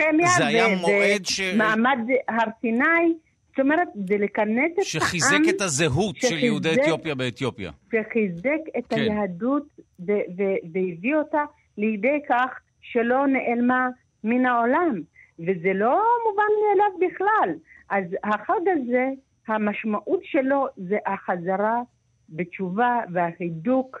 מועד ש... מעמד הר סיני, זאת אומרת, זה לכנס את העם... שחיזק את הזהות שחיזק, של יהודי אתיופיה באתיופיה. שחיזק את כן. היהדות והביא אותה לידי כך שלא נעלמה מן העולם. וזה לא מובן מאליו בכלל. אז החג הזה, המשמעות שלו זה החזרה בתשובה וההידוק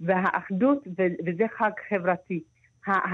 והאחדות, וזה חג חברתי.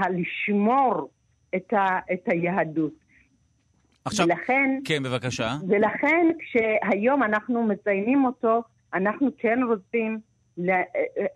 לשמור את, ה, את היהדות. עכשיו, ולכן, כן, בבקשה. ולכן כשהיום אנחנו מציינים אותו, אנחנו כן רוצים,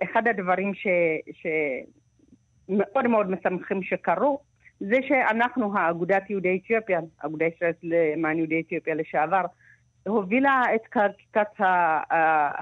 אחד הדברים ש, שמאוד מאוד משמחים שקרו, זה שאנחנו, האגודת יהודי אתיופיה, אגודת ישראל למען יהודי אתיופיה לשעבר, הובילה את חקיקת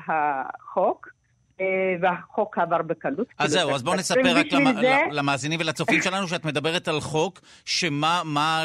החוק. אה, והחוק עבר בקלות. אז זהו, אז בואו נספר רק למאזינים ולצופים שלנו שאת מדברת על חוק, שמה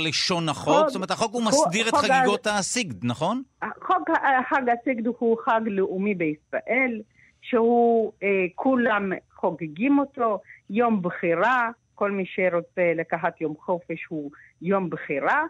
לשון החוק? זאת אומרת, החוק הוא מסדיר את חגיגות הסיגד, נכון? חוק חג הסיגד הוא חג לאומי בישראל, שהוא, אה, כולם חוגגים אותו, יום בחירה, כל מי שרוצה לקחת יום חופש הוא יום בחירה.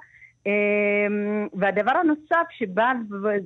אה, והדבר הנוסף שבא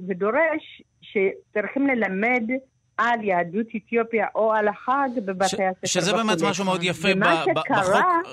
ודורש, שצריכים ללמד על יהדות אתיופיה או על החג בבתי הספר. שזה באמת משהו מאוד יפה בחוק.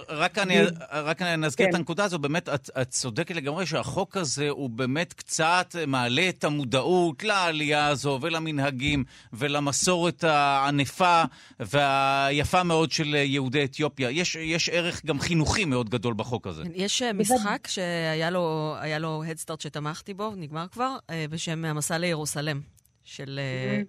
רק אני, רק אני נזכיר כן. את הנקודה הזו, באמת, את, את צודקת לגמרי שהחוק הזה הוא באמת קצת מעלה את המודעות לעלייה הזו ולמנהגים ולמסורת הענפה והיפה מאוד של יהודי אתיופיה. יש, יש ערך גם חינוכי מאוד גדול בחוק הזה. יש אה, משחק שהיה לו, לו הדסטארט שתמכתי בו, נגמר כבר, אה, בשם המסע לירוסלם. של, mm-hmm.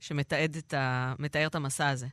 שמתעד את, ה, מתאר את המסע הזה.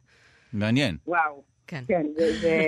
מעניין. וואו. כן. כן, זה...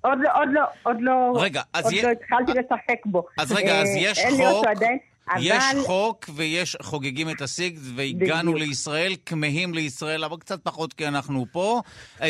עוד לא, עוד לא, עוד לא, רגע, אז עוד י... לא התחלתי לשחק בו. אז רגע, אז אה, יש חוק, עדיין, יש אבל... חוק ויש חוגגים את הסיגד, והגענו בדיוק. לישראל, כמהים לישראל, אבל קצת פחות כי אנחנו פה,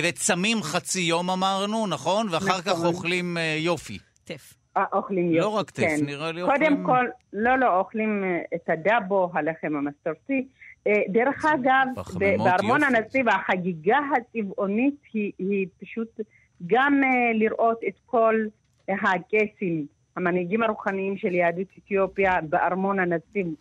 וצמים חצי יום אמרנו, נכון? ואחר נכון. כך אוכלים uh, יופי. טף. אוכלים יופי, לא רק טף, כן. נראה לי אוכלים... קודם כל, לא, לא, אוכלים את הדאבו, הלחם המסורתי. אה, דרך אגב, בארמון הנציב החגיגה הצבעונית היא, היא פשוט גם uh, לראות את כל הקייסים, המנהיגים הרוחניים של יהדות אתיופיה בארמון הנציב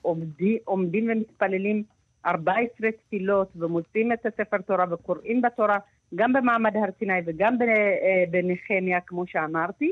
עומדים, עומדים ומתפללים 14 תפילות ומוצאים את הספר תורה וקוראים בתורה, גם במעמד הר סיני וגם אה, בנחמיה, כמו שאמרתי.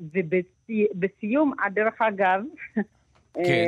ובסיום, דרך אגב, כן.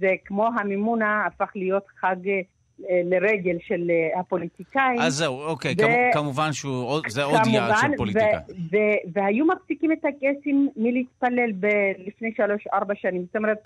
זה כמו המימונה הפך להיות חג אה, לרגל של אה, הפוליטיקאים. אז זהו, אוקיי, ו... כמובן שזה עוד יעד של פוליטיקה. ו- ו- והיו מפסיקים את הקייסים מלהתפלל ב- לפני שלוש-ארבע שנים. זאת אומרת,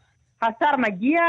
השר מגיע,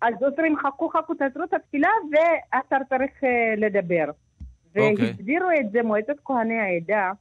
אז עוזרים, חכו, חכו, תעצרו את התפילה, והשר צריך uh, לדבר. אוקיי. והסבירו את זה, מועצת כהני העדה,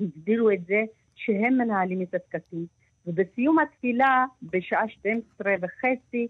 הסבירו את זה שהם מנהלים את הטקסים. ובסיום התפילה, בשעה 12 וחצי,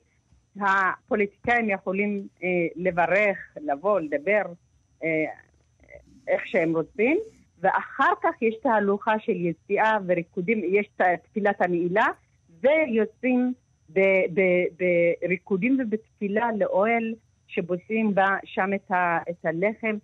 הפוליטיקאים יכולים אה, לברך, לבוא, לדבר אה, איך שהם רוצים, ואחר כך יש תהלוכה של יציאה וריקודים, יש תפילת הנעילה, ויוצאים בריקודים ובתפילה לאוהל שבוצעים בה שם את, ה, את הלחם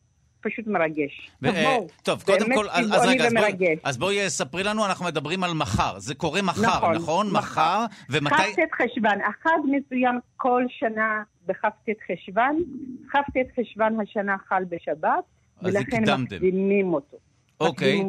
פשוט מרגש. ו- אה, טוב, קודם כל, אז, אז רגע, אז בואי, אז בואי ספרי לנו, אנחנו מדברים על מחר. זה קורה מחר, נכון? נכון? מחר, ומתי... כ"ט חשוון, החג מסוים כל שנה בכ"ט חשוון. כ"ט חשוון השנה חל בשבת, ולכן מקדימים אותו. אוקיי.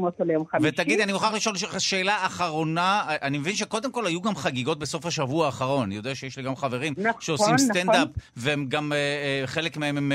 ותגידי, אני מוכרח לשאול שאלה אחרונה. אני מבין שקודם כל היו גם חגיגות בסוף השבוע האחרון. אני יודע שיש לי גם חברים נכון, שעושים נכון. סטנדאפ, והם גם, אה, אה, חלק מהם הם...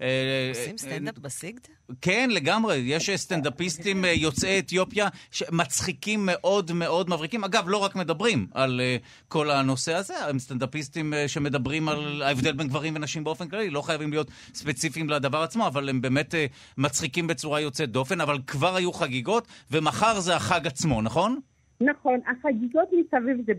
אה, עושים סטנדאפ בסיגד? כן, לגמרי. יש סטנדאפיסטים יוצאי אתיופיה שמצחיקים מאוד מאוד מבריקים. אגב, לא רק מדברים על כל הנושא הזה, הם סטנדאפיסטים שמדברים על ההבדל בין גברים ונשים באופן כללי. לא חייבים להיות ספציפיים לדבר עצמו, אבל הם באמת מצחיקים בצורה יוצאת דופן. אבל כבר היו חגיגות, ומחר זה החג עצמו, נכון? נכון. החגיגות מסביב זה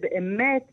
באמת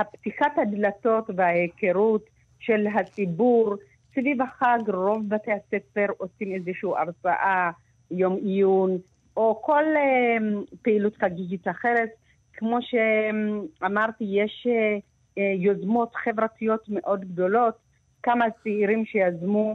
הפתיחת הדלתות וההיכרות של הציבור. סביב החג רוב בתי הספר עושים איזושהי הרצאה, יום עיון, או כל uh, פעילות חגיגית אחרת. כמו שאמרתי, יש uh, יוזמות חברתיות מאוד גדולות, כמה צעירים שיזמו אה,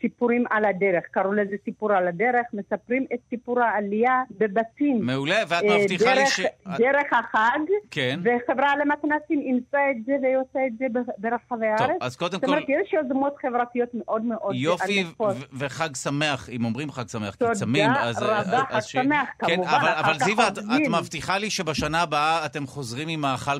סיפורים על הדרך, קראו לזה סיפור על הדרך, מספרים את סיפור העלייה בבתים. מעולה, ואת אה, מבטיחה לי ש... דרך החג, כן. וחברה למתנ"סים אימצה את זה ועושה את זה ברחבי הארץ. טוב, אז קודם כל... זאת אומרת, יש יוזמות חברתיות מאוד מאוד יופי וחג שמח, אם אומרים חג שמח, כי צמים, אז... תודה רבה, חג שמח, כן, כמובן. אבל, אבל זיווה, את, את מבטיחה לי שבשנה הבאה אתם חוזרים עם מאכל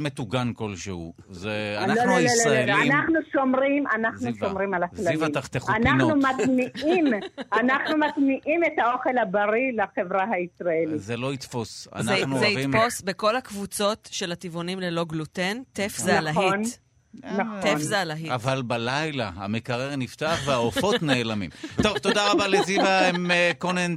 מטוגן כלשהו. זה... לא, אנחנו לא, הישראלים... לא, לא, אנחנו שומרים, אנחנו שומרים על הכללים. זיווה, תחתכו פינות. אנחנו מטמיעים, אנחנו מטמיעים את האוכל הבריא לחברה הישראלית. זה לא יתפוס. זה, זה אוהבים... יתפוס בכל הקבוצות של הטבעונים ללא גלוטן, טף זה נכון. הלהיט. נכון. טף זה הלהיט. אבל בלילה המקרר נפתח והעופות נעלמים. טוב, תודה רבה לזיווה אה, קונן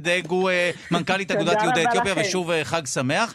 דגו, אה, מנכ"לית אגודת יהודי אתיופיה. ושוב אה, חג שמח.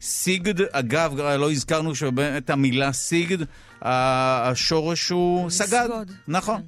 סיגד, אגב, לא הזכרנו שבאמת המילה סיגד, השורש הוא סגד. נכון.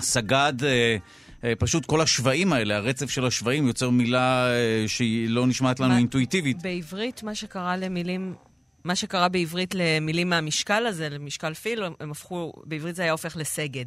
סגד, אה, אה, פשוט כל השבעים האלה, הרצף של השבעים יוצר מילה אה, שהיא לא נשמעת לנו מה- אינטואיטיבית. בעברית, מה שקרה למילים... מה שקרה בעברית למילים מהמשקל הזה, למשקל פיל, הם הפכו, בעברית זה היה הופך לסגד.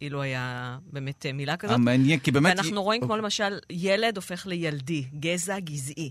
אילו היה באמת מילה כזאת. מעניין, כי באמת... ואנחנו רואים כמו למשל, ילד הופך לילדי, גזע גזעי.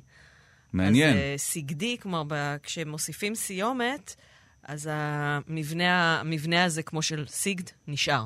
מעניין. אז סגדי, כלומר, כשמוסיפים סיומת, אז המבנה, המבנה הזה, כמו של סיגד, נשאר,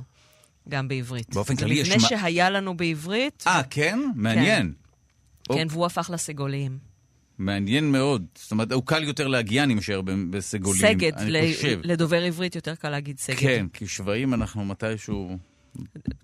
גם בעברית. באופן כללי יש זה מבנה שהיה לנו בעברית, אה, כן? מעניין. כן, והוא הפך לסגוליים. מעניין מאוד. זאת אומרת, הוא קל יותר להגיע, מאשר ב- בסגולים. סגד, אני ל- חושב. לדובר עברית יותר קל להגיד סגד. כן, כי שבעים אנחנו מתישהו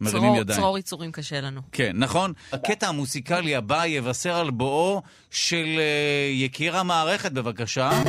מרימים צרור, ידיים. צרור יצורים קשה לנו. כן, נכון. הקטע המוסיקלי הבא יבשר על בואו של אה, יקיר המערכת, בבקשה.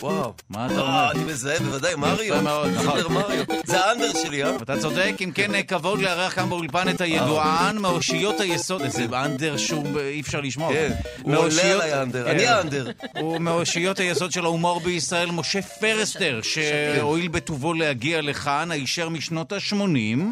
וואו. מה אתה אה, אומר? אני מזהה, בוודאי, מריו. יפה מאוד, נכון. סופר מריו. זה האנדר שלי, אה? אתה צודק, אם כן, כבוד לארח כאן באולפן את הידוען מאושיות היסוד, איזה אנדר שהוא אי אפשר לשמוע. כן. הוא עולה עליי האנדר. כן. אני האנדר. הוא מאושיות היסוד של ההומור בישראל, משה פרסטר, שהואיל בטובו להגיע לכאן, הישר משנות ה-80,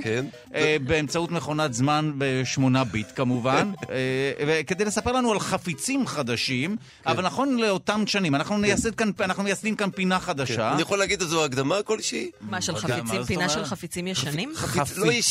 כן. באמצעות מכונת זמן בשמונה ביט כמובן, אה, וכדי לספר לנו על חפיצים חדשים, כן. אבל נכון לאותם שנים, אנחנו נייסד כאן- אנחנו מייסדים כאן פינה חדשה. אני יכול להגיד איזו הקדמה כלשהי? מה, של לא חפיצים? פינה של? חפיצים ישנים? לא ישן-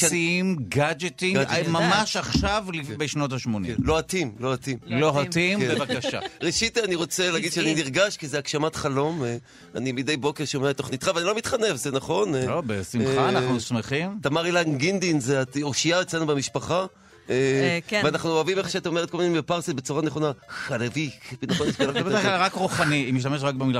חפיצים, גאדג'טים, גאדג'טים. ממש עכשיו בשנות ה-80. כן. לוהטים, לוהטים. לוהטים, כן. בבקשה. ראשית, אני רוצה להגיד שאני. נרגש, כי זה הגשמת חלום. אה, אני מדי בוקר שומע את תוכניתך, ואני לא מתחנף, זה נכון? אה, לא, בשמחה, אה, אנחנו שמחים. תמר אילן גינדין זה אושייה אצלנו במשפחה. אה, אה, כן. ואנחנו אוהבים איך שאת אומרת כל מיני בפרסית בצורה נכונה. חלבי. נכון, בדרך כלל רק רוחני, היא משתמשת רק במילה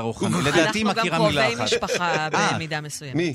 רוחני. לדעתי אנחנו גם מכירה מילה קרובי אחת. משפחה אה, במידה מסוימת. מי?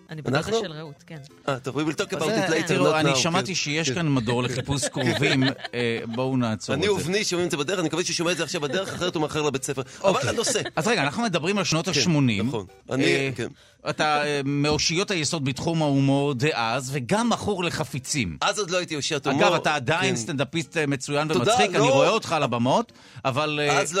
אני אנחנו? של רעות, כן. אה, טוב, we will talk about it later, תראו, אני שמעתי כן. שיש כן. כאן מדור לחיפוש קרובים, אה, בואו נעצור את אני זה. ובני שומעים את זה בדרך, אני מקווה שהוא שומע את זה עכשיו בדרך, אחרת הוא מאחר לבית ספר. אבל אוקיי. הנושא. אז רגע, אנחנו מדברים על שנות ה-80. נכון. אני- כן. אתה אה, מאושיות היסוד בתחום ההומור דאז, וגם מכור לחפיצים. אז עוד לא הייתי אושיית הומור. אגב, אתה עדיין כן. סטנדאפיסט אה, מצוין ומצחיק, אני לא. רואה אותך על הבמות, אבל... אה, אז לא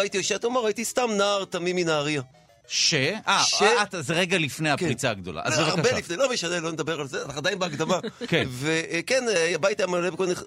הייתי אושיית הומור, הייתי סתם נער תמים מנהריה. ש... אה, ש- אה, אתה- זה רגע לפני הפריצה הגדולה. אז לא, הרבה בבקשה. לפני, לא משנה, לא נדבר על זה, אנחנו עדיין בהקדמה. כן. וכן, הבית היה מלא בכל מיני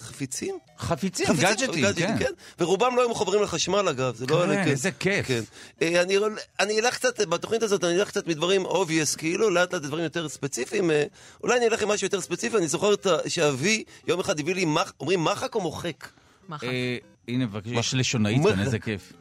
חפיצים? חפיצים, גאדג'טים, כן. ורובם לא היו מחוברים לחשמל אגב, זה לא... כן, היה- איזה כיף. כן. אה, אני, אני אלך קצת, בתוכנית הזאת אני אלך קצת מדברים obvious, כאילו, לאט לאט דברים יותר ספציפיים. אה, אולי אני אלך עם משהו יותר ספציפי, אני זוכר את שאבי יום אחד הביא לי, מח, אומרים מחק או מוחק? מחק. אה, הנה, בבקשה, יש לשונאית כאן, איזה כיף.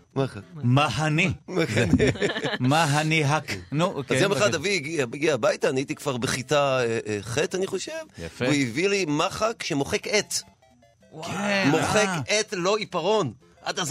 מהני. מהני האק. נו, אז כן. יום אחד. אבי הגיע, הביתה, אני הייתי כבר בכיתה אה, אה, ח', אני חושב. יפה. והוא הביא לי מחק שמוחק עט. כן, מוחק אה. עט, לא עיפרון.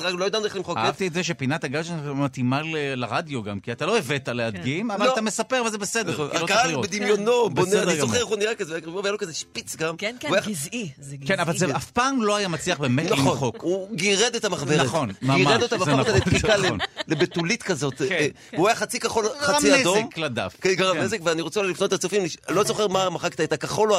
רק לא ידענו איך למחוק. אהבתי את זה שפינת הגאדג'ט מתאימה ל- לרדיו גם, כי אתה לא הבאת להדגים, אבל לא. אתה מספר וזה בסדר, נכון. הקהל. בדמיונו בונה, בסדר אני. זוכר איך הוא נראה כזה, והיה לו כזה שפיץ גם. כן, כן, גזעי. כן, אבל זה אף פעם לא היה מצליח באמת נכון, למחוק. הוא גירד את המחברת. נכון, ממש, גירד אותה לדפיקה נכון. לבתולית כזאת. כן. אה, והוא היה חצי כחול, גרם חצי אדום. נזק לדף. כן, גרם כן. נזק, ואני רוצה לפנות לצופים, לא זוכר מה מחקת, את הכחול או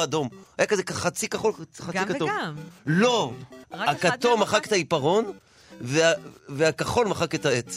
האדום. היה כזה חצי כחול, חצי גם כתום. וגם. לא, הכתום מהם מחק את העיפרון, וה- והכחול מחק את העט.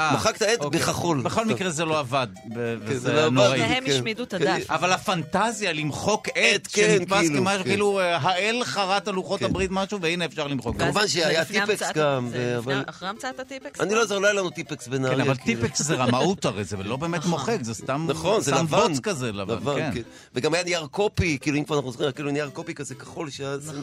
אה, מחק את העט אוקיי. בכחול. בכל מקרה זה לא עבד, כן, זה לא וזה עבד. נוראי. והם כן. השמידו את כן. הדף. אבל הפנטזיה למחוק עט, עט, כן, שנתפס כאילו, כמשהו, כן. כאילו אה, האל חרט על לוחות כן. הברית משהו, והנה אפשר למחוק. כמובן זה שהיה טיפקס גם, זה אבל- לפני- אחרי המצאת הטיפקס? אני לא זוכר, לא היה לנו טיפקס בנהריה. כן, אבל כאילו. טיפקס זה רמאות הרי, זה לא באמת מוחק, זה סתם נכון, זה. בוץ כזה לבן, כן. וגם היה נייר קופי, כאילו אם כבר אנחנו זוכרים, כאילו נייר קופי כזה כחול שהיה שים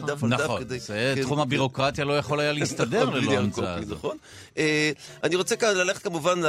דף על דף נכון, כדי... זה כן, תחום כן. הבירוקרטיה לא יכול היה להסתדר נכון, ללא קופי, הזאת. נכון. אה, אני רוצה ללכת כמובן,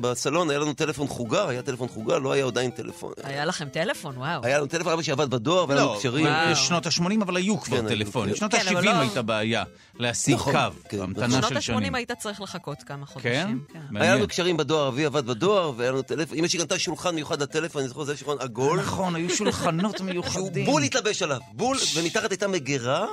בסלון היה לנו טלפון חוגה, היה טלפון חוגה, לא היה עדיין טלפון. היה לכם טלפון, וואו. היה לנו טלפון, אבא שעבד בדואר, והיה לנו לא, קשרים. בשנות ה-80 אבל היו כבר כן, טלפונים. היו, בשנות כן, אבל ה-70 לא- הייתה בעיה להשיג נכון, קו, כן, המתנה בשנות של שנים. ה-80 היית צריך לחכות כמה? חודשים. כן. היה. לנו קשרים בדואר, אבי עבד בדואר, והיה לנו טלפון. אמא שלי קנתה שולחן מיוחד לטלפון, אני זוכר, זה היה שולחן עגול. נכון, היו שולחנות שהוא מיוחדים. בול התלבש עליו, בול, ומתחת הייתה מגירה,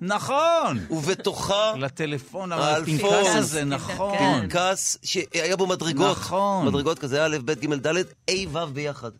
נכון! ובתוכה לטלפון, האלפון. הפנקס הזה, נכון. פנקס שהיה בו מדרגות. נכון. מדרגות כזה א', ב', ג', ד', ה', ו' ביחד.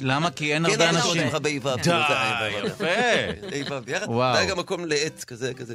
למה? כי אין כן, הרבה אנשים. קוראים לך בה' ו'. די, כאילו, זה ה' ו'. יפה. וואו. והיה גם מקום לעץ כזה, כזה.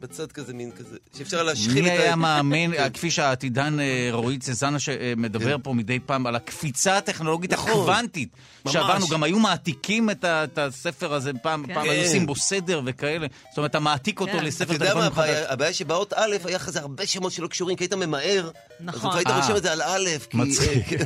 בצד כזה, מין כזה, שאפשר להשחיל מי את ה... היה מאמין, כפי שהעתידן אה, רועי צזנה שמדבר פה מדי פעם על הקפיצה הטכנולוגית כן. נכון. הקוונטית. שעברנו, גם היו מעתיקים את ה- את הספר הזה פעם, כן. פעם כן. היו עושים בו סדר וכאלה. זאת אומרת, אתה מעתיק אותו כן. לספר אתה יודע מה. הבעיה? שבאות א', היה לך הרבה שמות שלא קשורים, כי היית ממהר. נכון. אז היית אה. רושם את זה על א', כי... מצחיק. כן.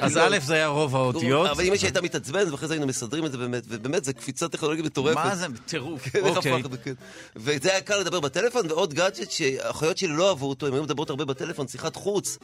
אז א' זה היה רוב האותיות. אבל אמא שהייתה מתעצבנת, ואחרי זה היינו מסדרים את זה באמת, ובאמת, זו קפיצה טכנולוגית מטורפת. מה זה? טירוף. כן, אוקיי. כן. וזה היה קל לדבר בטלפון, ועוד גאדג'ט שהאחיות שלי לא אהבו אותו, הן היו מדברות הרבה בטלפון, שיחת חוץ.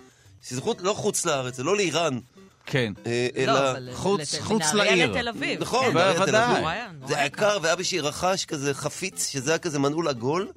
שזה חוץ, לא חוץ לארץ, זה לא לאיראן, כן. אה, לא, אלא... חוץ- חוץ מנהריה לעיר. לתל אביב. נכון, כן. בוודאי. אביב. זה היה יקר. קר, ואבא שלי רכש כזה חפיץ, שזה היה כזה מנעול עגול,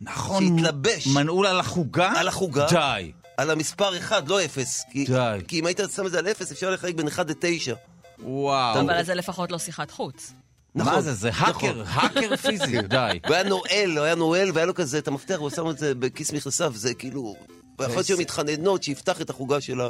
נכון. שהתלבש. מנעול על החוגה? על החוגה. די. על המספר 1, לא 0. כי, די. כי אם היית שם את זה על 0, אפשר לחלק בין 1 ל-9. וואו. אבל זה לפחות לא שיחת חוץ. נכון, מה זה? זה האקר, נכון. האקר פיזי, די. הוא היה נועל, הוא היה נועל, והיה לו כזה את המפתח, והוא שם את זה בכיס מכנסיו, זה כאילו... ויכול להיות מתחננות שיפתח את החוגה של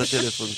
הטלפון.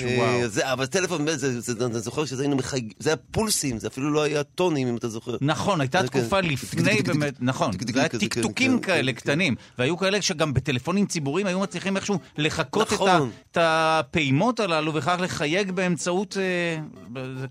וואו. אה, זה- אבל טלפון, באמת, זה- זה- אני זוכר שזה היינו מחייג... זה היה פולסים, זה אפילו לא היה טונים, אם אתה זוכר. נכון, הייתה זה כן. תקופה לפני באמת, נכון, זה היה טקטוקים כן, כאלה כן, קטנים, והיו כאלה שגם בטלפונים ציבוריים היו מצליחים איכשהו לחקות את נכון. את הפעימות הללו, וכך לחייג באמצעות אה,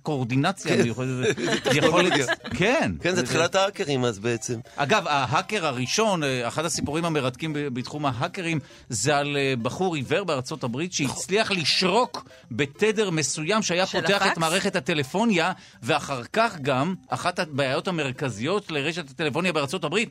קואורדינציה מיוחדת, זה- כן. כן, זה תחילת ההאקרים אז בעצם. אגב, ההאקר הראשון, אה, אחד הסיפורים המרתקים בתחום ההאקרים, זה על בחור עיוור בארצות הברית שהצליח לשרוק בתדר מסוים שהיה פותח את הפקס? מערכת הטלפוניה, ואחר כך גם, אחת הבעיות המרכזיות לרשת הטלפוניה בארצות הברית,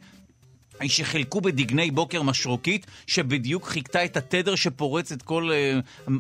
שחילקו בדגני בוקר משרוקית, שבדיוק חיקתה את התדר שפורץ את כל, אה,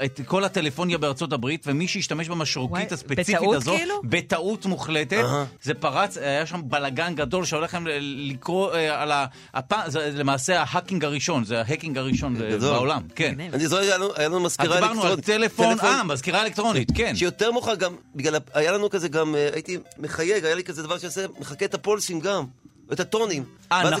את כל הטלפוניה בארצות הברית, ומי שהשתמש במשרוקית וואי, הספציפית בטעות הזו, כאילו? בטעות מוחלטת, זה פרץ, היה שם בלגן גדול שהולך לכם ל- לקרוא אה, על ה... הפ- זה למעשה ה hacking הראשון, זה ה hacking הראשון אה, גדול. בעולם, כן. אני זוכר, היה לנו- היה לנו אז מזכירה דיברנו על אלקטרונית. טלפון, אה, מזכירה אלקטרונית, כן. שיותר מאוחר גם, בגלל, היה לנו כזה גם, אה, הייתי מחייג, היה לי כזה דבר שעושה, מחקה את הפולסים גם, את הטונים. אה, ואז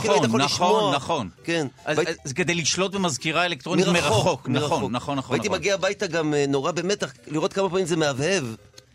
כאילו נכון, נכון, לשמוע. נכון. כן. אז והייתי- אז כדי לשלוט במזכירה אלקטרונית מרחוק. נכון, נכון, נכון. והייתי נכון. מגיע הביתה גם אה, נורא במתח, לראות כמה פעמים זה מהבהב.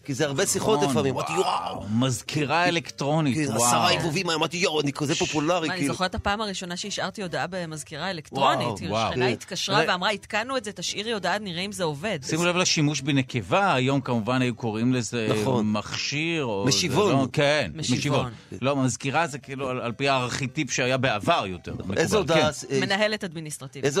כי זה הרבה שיחות נכון, לפעמים. אמרתי, יואו, וואו, מזכירה אלקטרונית, כן, וואו. עשרה עיבובים, אמרתי, יואו, אני כזה פופולרי, מה, אני כאילו. זוכרת את הפעם הראשונה שהשארתי הודעה במזכירה אלקטרונית. וואו, כאילו, וואו. שכנה כן. התקשרה ואמרה, התקנו את זה, תשאירי הודעה, נראה אם זה עובד. שימו לב לשימוש בנקבה, היום כמובן היו קוראים לזה נכון. מכשיר. משיבון. לא- כן, משיבון. לא, מזכירה זה כאילו על פי הארכיטיפ שהיה בעבר יותר. איזה מקובל, הודעה, כן. אה, מנהלת אדמיניסטרטיבית. איזה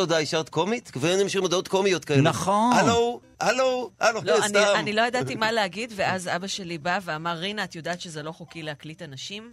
הודעה השארת קומית? והיינו משאירים הודעות קומיות כאלה. נכון. הלו, הלו, הלו, לא, אני, סתם. אני לא ידעתי מה להגיד, ואז אבא שלי בא ואמר, רינה, את יודעת שזה לא חוקי להקליט אנשים?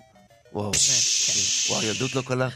וואו, כן. וואו, ילדות לא קלה.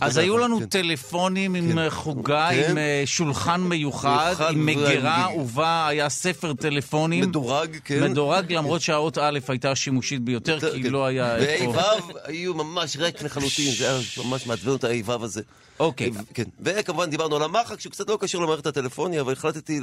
אז לא היו לנו כן. טלפונים עם כן. חוגה. עם אה, שולחן מיוחד, עם מגירה, ובה היה ספר טלפונים. מדורג, כן. מדורג, למרות שהאות א' הייתה השימושית ביותר, כי. לא היה איפה... וה' היו ממש ריק לחלוטין, זה היה ממש מעצבן אותה ה' הזה. אוקיי. כן. וכמובן דיברנו על המחק, שהוא קצת לא קשור למערכת הטלפוניה, אבל החלטתי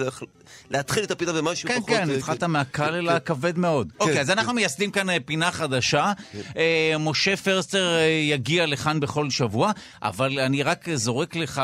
להתחיל את הפינה במשהו כן, פחות... כן, אה, התחלת מהקל אל כן. הכבד מאוד. אוקיי, אז אנחנו מייסדים כאן אה, פינה חדשה. אה, משה פרסטר יגיע לכאן בכל שבוע, אבל אני רק זורק לך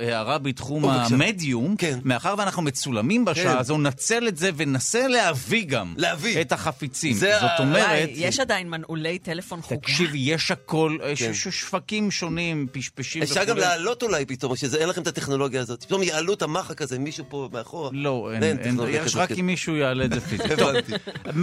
הערה בתחום. המדיום. כן. מאחר ואנחנו מצולמים בשעה כן. הזו, נצל את זה וננסה להביא גם. את החפיצים. זאת אומרת... יש עדיין מנעולי טלפון חוגה. תקשיב, יש הכל, אה, כן. ש- ש- שווקים שונים, פשפשים אפשר להעלות אולי פתאום, שאין לכם את הטכנולוגיה הזאת. פתאום יעלו את המחק הזה, מישהו פה מאחורה. לא, אין, אין אין, טכנולוגיה יש רק כן. אם מישהו יעלה את זה פיזית.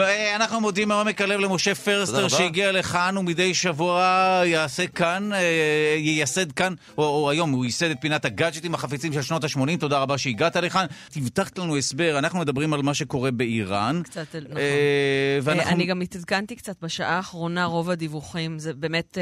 אה, אנחנו מודים מעומק הלב למשה פרסטר. שהגיע לכאן ומדי שבוע יעשה כאן, אה, ייסד כאן, או, או היום הוא ייסד את פינת הגאדג'טים החפיצים של שנות ה-80, תודה רבה שהגעת לכאן. הבטחת לנו הסבר, אנחנו מדברים על מה שקורה באיראן. קצת, נכון. אה, ואנחנו... אני גם התעדכנתי קצת בשעה האחרונה, רוב הדיווחים זה באמת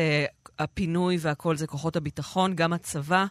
הפינוי והכל זה כוחות הביטחון, גם הצבא,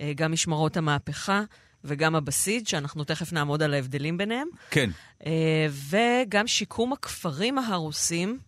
אה, גם משמרות המהפכה וגם הבסיס, שאנחנו תכף נעמוד על ההבדלים ביניהם, כן. אה, וגם שיקום הכפרים ההרוסים.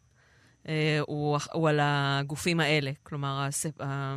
אה, הוא, הוא על הגופים האלה. כלומר.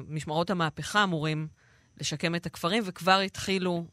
משמרות המהפכה אמורים לשקם את הכפרים, וכבר התחילו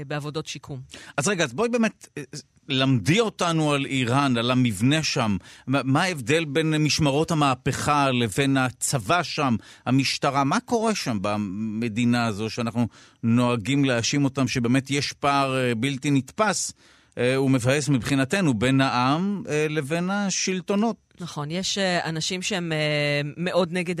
בעבודות שיקום. אז רגע, אז בואי באמת, אה, למדי אותנו על איראן, על המבנה שם. מה ההבדל בין משמרות המהפכה לבין הצבא שם, המשטרה? מה קורה שם במדינה הזו שאנחנו נוהגים להאשים אותם שבאמת יש פער אה, בלתי נתפס אה, ומבאס מבחינתנו בין העם אה, לבין השלטונות? נכון, יש אה, אנשים שהם אה, מאוד נגד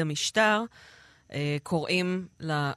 המשטר, אה, קוראים ל...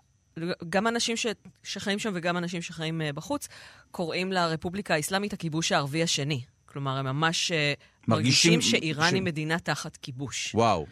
גם אנשים ש... שחיים שם וגם אנשים שחיים אה, בחוץ, קוראים לרפובליקה האסלאמית הכיבוש הערבי השני. כלומר, הם ממש אה, מרגישים מרגישים שאיראן ש- היא מדינה תחת כיבוש. וואו.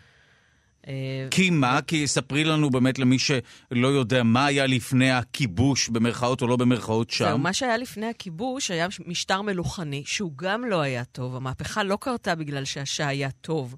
אה, כי מה? כי ספרי לנו באמת למי שלא יודע מה היה לפני הכיבוש, במרכאות או לא במרכאות זהו, שם. מה שהיה לפני הכיבוש היה משטר מלוכני, שהוא גם לא היה טוב. המהפכה לא קרתה בגלל שהשאה היה טוב.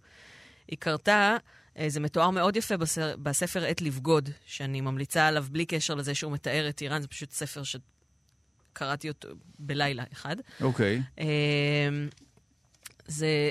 היא קרתה, זה מתואר מאוד יפה בספר, בספר עת לבגוד, שאני ממליצה עליו בלי קשר לזה שהוא מתאר את איראן, זה פשוט ספר שקראתי אותו בלילה אחד. אוקיי. אה, זה...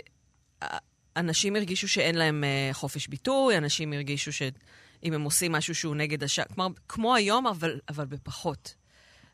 אנשים הרגישו שאין להם אה, חופש ביטוי, אנשים הרגישו שאם הם עושים משהו שהוא נגד השעה, כלומר, כמו היום, אבל, אבל בפחות.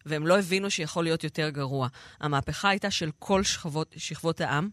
והם לא הבינו שיכול להיות יותר גרוע. המהפכה הייתה של כל שכבות, שכבות העם,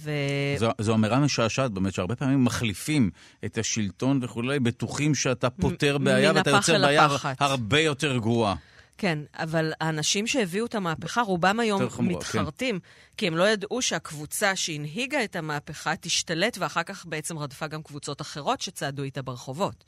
ו... זו, זו אמירה משעשעת באמת, שהרבה פעמים מחליפים את השלטון וכולי, בטוחים שאתה פותר בעיה ואתה יוצר בעיה הפחת. הרבה יותר גרועה. כן, אבל האנשים שהביאו את המהפכה, רובם היום חמורה, מתחרטים, כי הם לא ידעו שהקבוצה שהנהיגה את המהפכה תשתלט, ואחר כך בעצם רדפה גם קבוצות אחרות שצעדו איתה ברחובות.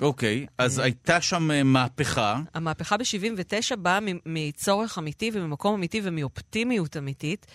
אוקיי, אז אה. הייתה שם אה, מהפכה. המהפכה ב-79 באה מצורך אמיתי וממקום אמיתי ומאופטימיות אמיתית.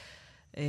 אה,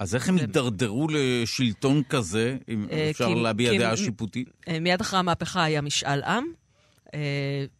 אז איך הם הידרדרו לשלטון כזה, אם אה, אפשר להביע דעה שיפוטית? אה, מיד אחרי המהפכה היה משאל עם,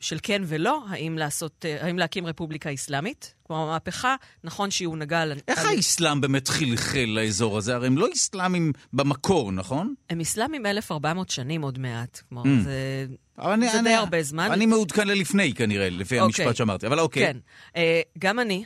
של כן ולא, האם, לעשות, האם להקים רפובליקה אסלאמית. כלומר, המהפכה, נכון שהיא הונהגה על... איך על- האסלאם באמת חלחל לאזור הזה? הרי הם לא אסלאמים במקור, נכון? הם אסלאמים 1,400 שנים עוד מעט. כלומר, Mm. זה... אני- זה אני- די הרבה זמן. אני מעודכן ללפני כנראה, לפי אוקיי. המשפט שאמרתי, אבל אוקיי. כן. אה, גם אני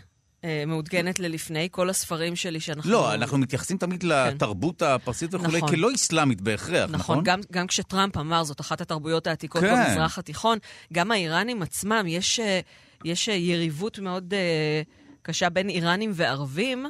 מעודכנת ללפני, כל הספרים שלי שאנחנו... לא, אנחנו מתייחסים תמיד לתרבות הפרסית וכולי נכון. כלא אסלאמית בהכרח, נכון? נכון, גם, גם כשטראמפ אמר, זאת אחת התרבויות העתיקות כן. במזרח התיכון, גם האיראנים עצמם, יש, אה, יש אה, יריבות מאוד אה, קשה בין איראנים וערבים,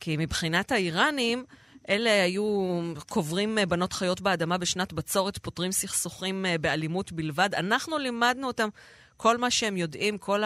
כי מבחינת האיראנים, אלה היו קוברים אה, בנות חיות באדמה בשנת בצורת, פותרים סכסוכים אה, באלימות בלבד. אנחנו לימדנו אותם כל מה שהם יודעים, כל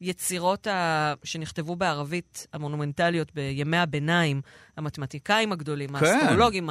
היצירות ה... שנכתבו בערבית, המונומנטליות בימי הביניים, המתמטיקאים הגדולים, כן. האסטרולוגים,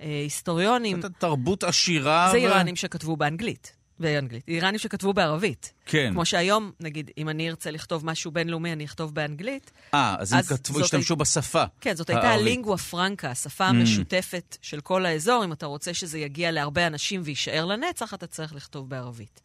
ההיסטוריונים. זאת תרבות עשירה. זה ו- איראנים שכתבו באנגלית. באנגלית. איראנים שכתבו בערבית. כן. כמו שהיום, נגיד, אם אני ארצה לכתוב משהו בינלאומי, אני אכתוב באנגלית. אה, אז הם אז כתבו, זאת השתמשו בשפה. כן, זאת הייתה הערבית. הלינגואה פרנקה, השפה Mm. המשותפת של כל האזור. אם אתה רוצה שזה יגיע להרבה אנשים ויישאר לנצח, אתה צריך לכתוב בערבית.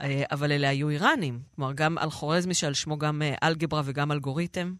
אה, אבל אלה היו איראנים. כלומר, גם על חורזמי, שעל שמו גם אה, אלגברה וגם אלגוריתם.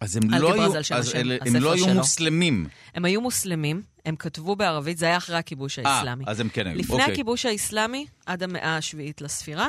אז הם לא היו, אז השם, אלה- הם לא היו שלו. מוסלמים. הם היו מוסלמים, הם כתבו בערבית, זה היה אחרי הכיבוש אה, האסלאמי. אז הם כן היו, לפני אוקיי. הכיבוש האסלאמי, עד המאה השביעית לספירה,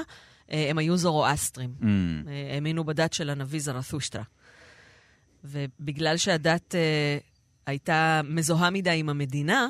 אה, הם היו זורואסטרים. Mm. אה, האמינו בדת של הנביא זרתושטרה. ובגלל שהדת אה, הייתה מזוהה מדי עם המדינה,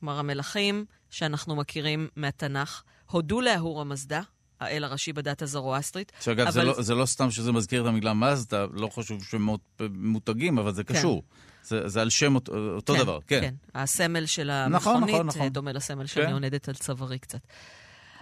כלומר המלכים שאנחנו מכירים מהתנ"ך, הודו לאהור המזדה, האל הראשי בדת הזרואסטרית. שאגב, זה אבל- לא- זה לא סתם שזה מזכיר את המילה מזדה, לא חשוב שמות מותגים, אבל זה כן. קשור. זה זה על שם אותו- אותו דבר, כן. כן, הסמל של נכון, המכונית נכון, נכון. אה, דומה לסמל שאני כן. עונדת על צווארי קצת.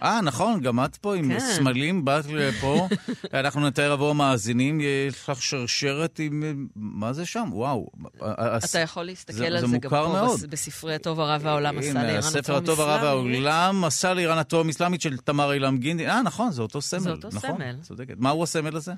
אה, נכון, גם את פה עם כן. סמלים, באת לפה. אנחנו נתאר עבור המאזינים, יש לך שרשרת עם... מה זה שם? וואו. אתה יכול להסתכל זה- על זה זה גם פה, מאוד. בספרי הטוב הרע והעולם עשה לאיראן הספר אטום הטוב הרע. והעולם עשה לאיראן הטוב אסלאמית של תמר אילם גינדי. אה, נכון, זה אותו סמל. זה אותו נכון, סמל. צודקת. מהו הסמל הזה?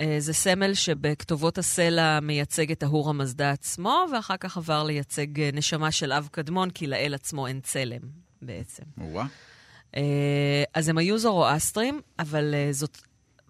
אה, זה סמל שבכתובות הסלע מייצג את ההור המזדה עצמו, ואחר כך עבר לייצג אה, נשמה של אב קדמון, כי לאל עצמו אין צלם, בעצם. וואה. אה, אז הם היו זורואסטרים, אבל אה, זאת,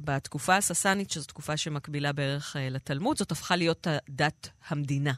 בתקופה הססנית, שזו תקופה שמקבילה בערך אה, לתלמוד, זאת הפכה להיות דת המדינה.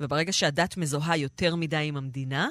וברגע שהדת מזוהה יותר מדי עם המדינה,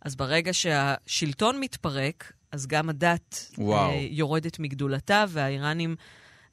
אז ברגע שהשלטון מתפרק, אז גם הדת וואו. יורדת מגדולתה, והאיראנים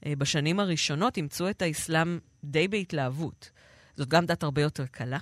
בשנים הראשונות אימצו את האסלאם די בהתלהבות. זאת גם דת הרבה יותר קלה.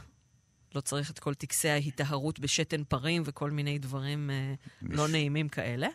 לא צריך את כל טקסי ההיטהרות בשתן פרים וכל מיני דברים אה, לא נעימים כאלה.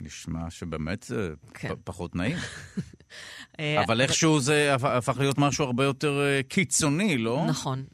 נשמע שבאמת זה כן. פ- פחות נעים. אה, אבל איכשהו זה הפ- הפך להיות משהו הרבה יותר אה, קיצוני, לא? נכון.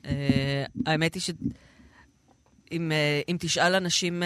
האמת היא שאם אם תשאל אנשים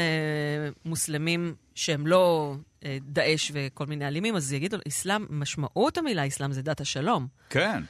מוסלמים שהם לא דאעש וכל מיני אלימים, אז יגידו, אסלאם, משמעות המילה אסלאם זה דת השלום. כן.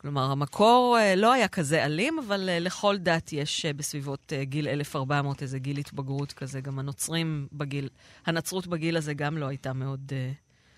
כלומר, המקור אה, לא היה כזה אלים, אבל אה, לכל דת יש אה, בסביבות גיל 1400 איזה גיל התבגרות כזה. גם הנוצרים בגיל, הנצרות בגיל הזה גם לא הייתה מאוד...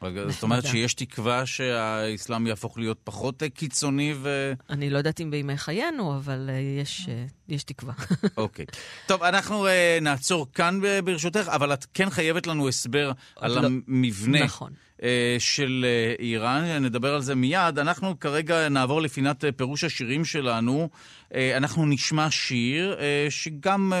רגע, זאת אומרת. שיש תקווה שהאסלאם יהפוך להיות פחות קיצוני ו... אני לא יודעת אם בימי חיינו, אבל יש, יש תקווה. אוקיי. טוב, אנחנו uh, נעצור כאן ברשותך, אבל את כן חייבת לנו הסבר על לא. המבנה. נכון. אה, של אה, איראן, נדבר על זה מיד. אנחנו כרגע נעבור לפינת אה, פירוש השירים שלנו. אה, אנחנו נשמע שיר אה, שגם, אה,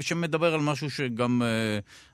שמדבר על משהו שגם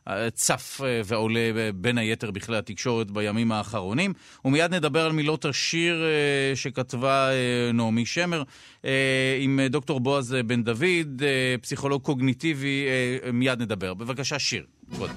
אה, צף אה, ועולה אה, בין היתר בכלי התקשורת בימים האחרונים. ומיד נדבר על מילות השיר אה, שכתבה אה, נעמי שמר אה, עם אה, דוקטור בועז בן דוד, אה, פסיכולוג קוגניטיבי, אה, מיד נדבר. בבקשה, שיר. קודם.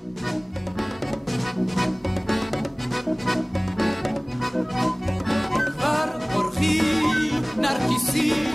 נרקיסים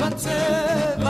בצבע,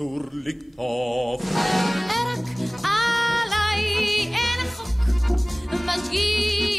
אסור לקטוף. רק עליי אין חוק משגיח,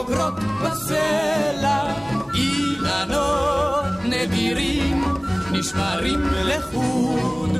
דוגרות בסלע, אילנות נדירים נשמרים לחוד,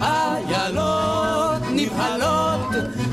איילות נבהלות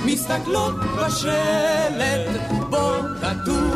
מסתכלות בשלט, בו כתוב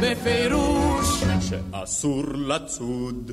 בפירוש שאסור לצוד.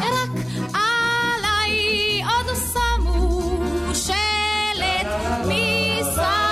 רק עליי עוד שמו שלט מסביב,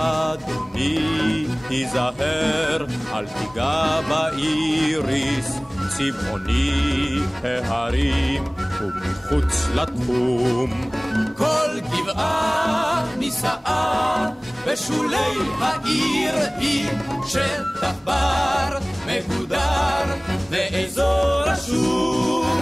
אדוני, תיזהר, אל תיגע באיריס, צבעוני ההרים ומחוץ לתחום. כל גבעה נישאה בשולי העיר היא שטח בר מגודר ואזור רשום.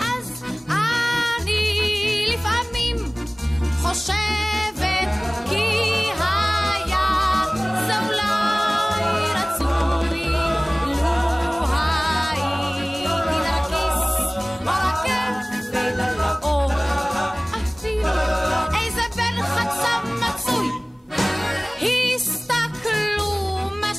אז אני לפעמים חושבת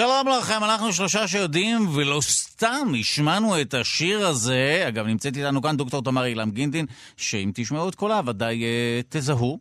שלום לכם, אנחנו שלושה שיודעים, ולא סתם השמענו את השיר הזה. אגב, נמצאת איתנו כאן דוקטור תמר אילם גינדין, שאם תשמעו את קולה, ודאי אה, תזהו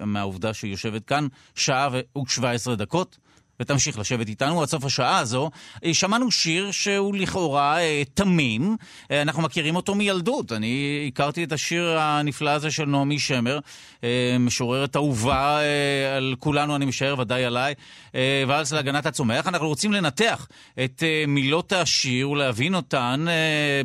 מהעובדה שהיא יושבת כאן שעה ו-17 דקות. ותמשיך לשבת איתנו עד סוף השעה הזו. אה, שמענו שיר שהוא לכאורה אה, תמים, אה, אנחנו מכירים אותו מילדות. אני הכרתי את השיר הנפלא הזה של נעמי שמר, אה, משוררת אהובה אה, על כולנו, אני משער, ודאי עליי, אה, ואלס להגנת הצומח. אנחנו רוצים לנתח את אה, מילות השיר ולהבין אותן אה,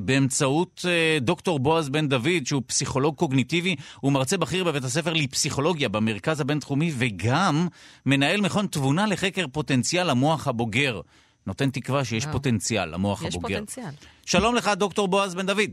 באמצעות אה, דוקטור בועז בן דוד, שהוא פסיכולוג קוגניטיבי, הוא מרצה בכיר בבית הספר לפסיכולוגיה במרכז הבינתחומי, וגם מנהל מכון תבונה לחקר פוטנציאל המוח הבוגר. נותן תקווה שיש וואו. פוטנציאל למוח יש הבוגר. פוטנציאל. שלום לך, דוקטור בועז בן דוד.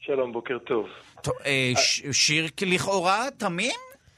שלום, בוקר טוב. טוב, אה, ש- שיר לכאורה תמים?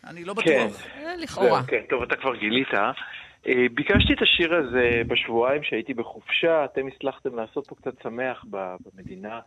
אני לא כן. בטוח. אה, לכאורה. כן, טוב, אתה כבר גילית. אה, ביקשתי את השיר הזה בשבועיים שהייתי בחופשה, אתם הצלחתם לעשות פה קצת שמח ב- במדינה.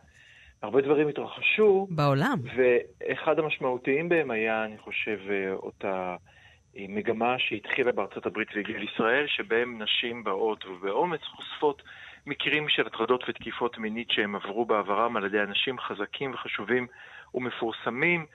הרבה דברים התרחשו, בעולם. ואחד המשמעותיים בהם היה, אני חושב, אה, אותה אה, מגמה שהתחילה בארצות הברית והגיעה לישראל, שבהם נשים באות ובאומץ חושפות מקרים של הטרדות ותקיפות מינית שהם עברו בעברם על ידי אנשים חזקים וחשובים ומפורסמים,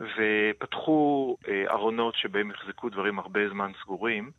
ופתחו אה, ארונות שבהם יחזקו דברים הרבה זמן סגורים.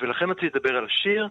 ולכן רציתי לדבר על השיר.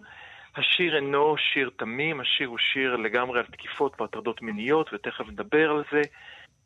השיר אינו שיר תמים, השיר הוא שיר לגמרי על תקיפות והטרדות מיניות, ותכף נדבר על זה.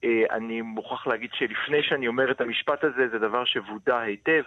אה, אני מוכרח להגיד שלפני שאני אומר את המשפט הזה, זה דבר שוודא היטב,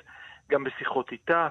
גם בשיחות איתה.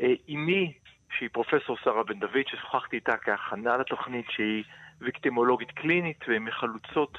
אה, אמי, שהיא פרופסור שרה בן דוד, ששוחחתי איתה כהכנה לתוכנית, שהיא ויקטימולוגית קלינית ומחלוצות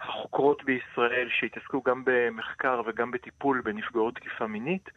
החוקרות בישראל שהתעסקו גם במחקר וגם בטיפול בנפגעות תקיפה מינית,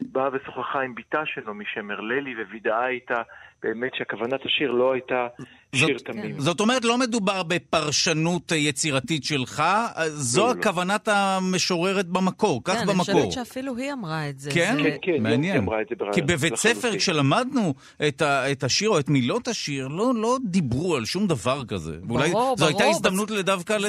באה ושוחחה עם בתה שלו משם הרללי ווידאה איתה באמת שהכוונת השיר לא הייתה שיר זאת- תמים. זאת אומרת, לא מדובר בפרשנות אה, יצירתית שלך, אה, זו לא, לא. הכוונת המשוררת במקור, כך כן, אני במקור. חושבת שאפילו היא אמרה את זה. כן? זה- כן, כן, היא מעניין. אמרה את זה ברעיון. כי בבית ספר. כשלמדנו את, ה, את השיר או את מילות השיר, לא, לא דיברו על שום דבר כזה. ואולי ברור, זו הייתה ברור, הזדמנות בס- דווקא לדבר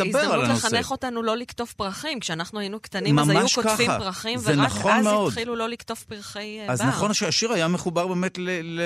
על הזדמנות הנושא. לחנך אותנו לא לקטוף פרחים. כשאנחנו היינו קטנים, אז היו קוטפים ככה. פרחים, זה ורק נכון אז מאוד. התחילו לא לקטוף פרחי אה, בר. אז נכון שהשיר היה מחובר באמת ל, ל,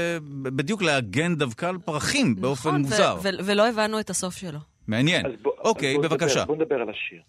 בדיוק להגן דווקא על פרחים, באופן נכון, ו- מוזר. ו- ולא הבנו את הסוף שלו. מעניין. בוא- אוקיי, אז בוא בבקשה. נדבר, בוא נדבר על השיר.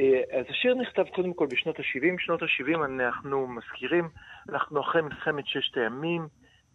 אה, אז השיר נכתב קודם כל בשנות ה-70. שנות ה-70 אנחנו מזכירים, אנחנו אחרי מלחמת ששת הימים,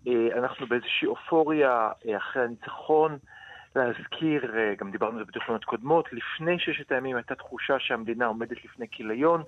אה, אנחנו באיזושהי אופוריה אה, אחרי הניצחון. להזכיר, גם דיברנו על זה בתוכניות קודמות, לפני ששת הימים הייתה תחושה שהמדינה עומדת לפני כיליון,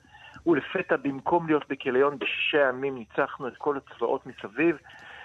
ולפתע במקום להיות בכיליון בשישה ימים ניצחנו את כל הצבאות מסביב,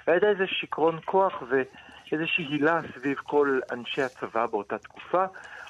והייתה איזה שיכרון כוח ואיזושהי הילה סביב כל אנשי הצבא באותה תקופה.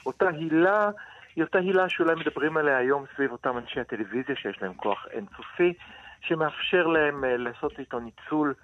אותה הילה היא אותה הילה שאולי מדברים עליה היום סביב אותם אנשי הטלוויזיה שיש להם כוח אינסופי, שמאפשר להם אה, לעשות איתו ניצול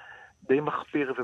די מחפיר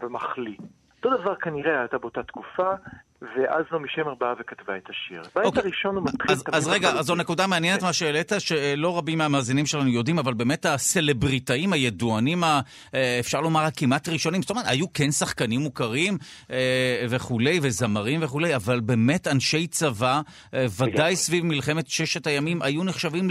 ומחליא. אותו דבר כנראה הייתה באותה תקופה, ואז נעמי שמר באה וכתבה את השיר. בית אוקיי. הראשון הוא מתחיל... אז, תמיד אז רגע. אז זו נקודה מעניינת מה שהעלית, שלא רבים מהמאזינים שלנו יודעים, אבל באמת הסלבריטאים הידוענים, ה- אה, אפשר לומר הכמעט ראשונים, זאת אומרת, היו כן שחקנים מוכרים אה, וכולי, וזמרים וכולי, אבל באמת אנשי צבא, אה, ודאי. סביב מלחמת ששת הימים, היו נחשבים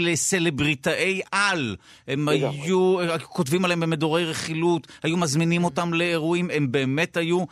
לסלבריטאי על. הם. היו, כותבים עליהם במדורי רכילות, היו מזמינים אותם לאירועים, הם באמת היו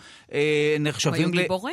נחשבים.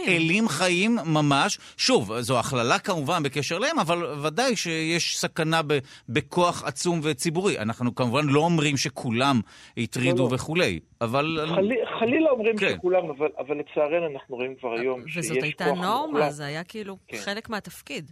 לאלים חיים ממש. שוב, זו הכללה כמובן בקשר אליהם, אבל ודאי שיש סכנה ב, בכוח עצום וציבורי. אנחנו כמובן לא אומרים שכולם הטרידו לא, לא. וכולי, אבל... חלי- חלילה אומרים כן. שכולם, אבל, אבל לצערנו אנחנו רואים כבר היום שיש וזאת הייתה כוח נורמה, מוחלט. זה היה כאילו כן. חלק מהתפקיד.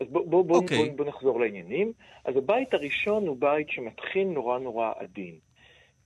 אז בוא, בוא, בוא, אוקיי. בוא, בוא נחזור לעניינים. אז הבית הראשון הוא בית שמתחיל נורא נורא עדין.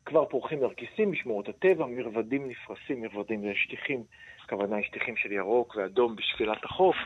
כבר פורחים נרקיסים בשמורות הטבע, מרבדים נפרסים, מרבדים זה שטיחים, הכוונה היא שטיחים של ירוק ואדום בשפלת החוף,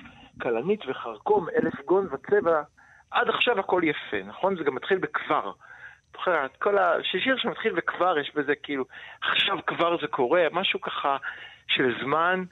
כלנית וחרקום, אלף גון וצבע. עד עכשיו הכל יפה, נכון? זה גם מתחיל בכבר. כל ה... ששיר שמתחיל בכבר, יש בזה כאילו, עכשיו כבר זה קורה, משהו ככה של זמן,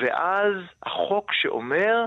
ואז החוק שאומר,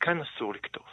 כאן אסור לקטוף,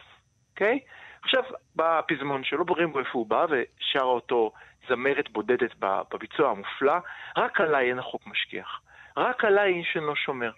אוקיי? עכשיו, בפזמון שלו, ברורים בו איפה הוא בא, ושרה אותו זמרת בודדת בביצוע המופלא, רק עליי אין החוק משגיח. רק עליי איש אינו שומר.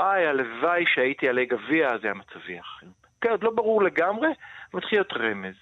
איי, הלוואי שהייתי עלי גביע, זה היה מצביח. כן, עוד לא ברור לגמרי, מתחיל להיות רמז.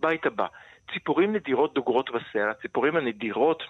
בית הבא. ציפורים נדירות דוגרות בסלע, ציפורים הנדירות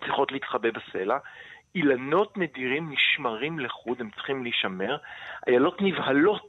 צריכות להתחבא בסלע, אילנות נדירים נשמרים לחוד, הם צריכים להישמר, איילות נבהלות,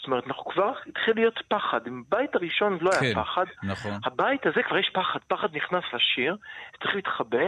זאת אומרת, אנחנו כבר התחיל להיות פחד. אם בית הראשון לא היה כן, פחד, נכון. הבית הזה כבר יש פחד, פחד נכנס לשיר, צריך להתחבא,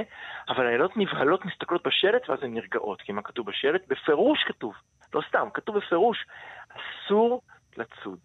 אבל איילות נבהלות מסתכלות בשלט ואז הן נרגעות, כי מה כתוב בשלט? בפירוש כתוב, לא סתם, כתוב בפירוש, אסור לצוד.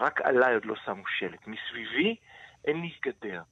רק עליי עוד לא שמו שלט, מסביבי אין לי גדר.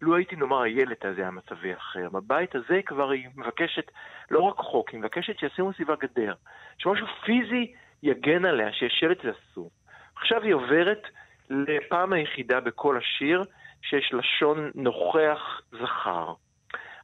לו הייתי נאמר הילד הזה היה מצבי אחר. בבית הזה כבר היא מבקשת לא רק חוק, היא מבקשת שישימו סביבה גדר. שמשהו פיזי יגן עליה, שיש שלט זה אסור. עכשיו היא עוברת לפעם היחידה בכל השיר שיש לשון נוכח זכר.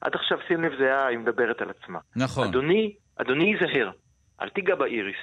עד עכשיו, שים לב, זה היה, היא מדברת על עצמה. נכון. אדוני, אדוני ייזהר, אל תיגע באיריס.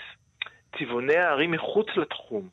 צבעוני הערים מחוץ לתחום.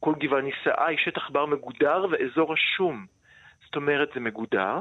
כל גבעה נישאה היא שטח בר מגודר ואזור רשום. זאת אומרת, זה מגודר,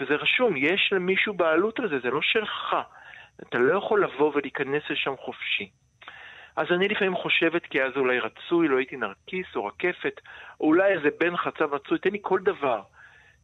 וזה רשום, יש למישהו בעלות על זה, זה לא שלך. אתה לא יכול לבוא ולהיכנס לשם חופשי. אז אני לפעמים חושבת כי אז אולי רצוי, לא הייתי נרקיס או רקפת, או אולי איזה בן חצב מצוי, תן לי כל דבר.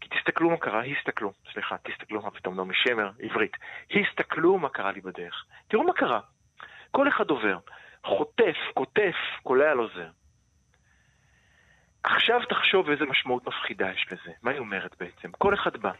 כי תסתכלו מה קרה, הסתכלו, סליחה, תסתכלו מה פתאום לא משמר, עברית. הסתכלו מה קרה לי בדרך. תראו מה קרה. כל אחד עובר, חוטף, כותף, קולע על עוזר. עכשיו תחשוב איזה משמעות מפחידה יש לזה. מה היא אומרת בעצם? כל אחד בא,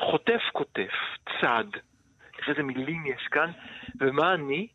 חוטף, צד, תראה איזה מילים יש כאן, ומה אני?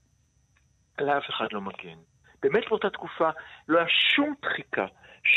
לאף אחד לא מגן. באמת באותה תקופה לא היה שום דחיקה,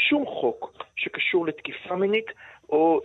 שום חוק שקשור לתקיפה מינית או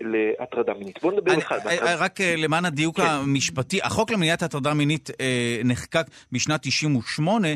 להטרדה מינית. בואו נדבר אחד. רק אה, למען הדיוק כן. המשפטי, החוק למניעת הטרדה מינית אה, נחקק בשנת 98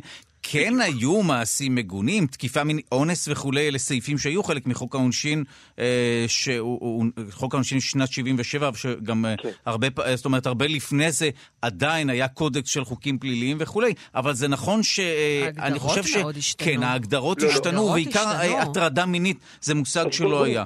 כן היו מעשים מגונים, תקיפה מינית, אונס וכולי, אלה סעיפים שהיו חלק מחוק העונשין, אה, שהוא, חוק העונשין שנת 77, שגם אה, כן. הרבה, זאת אומרת, הרבה לפני זה עדיין היה קודקס של חוקים פליליים וכולי, אבל זה נכון ש... אה, אני חושב ש... ההגדרות מאוד השתנו. כן, ההגדרות לא, לא. השתנו. ובעיקר הטרדה מינית, זה מושג שלא היה.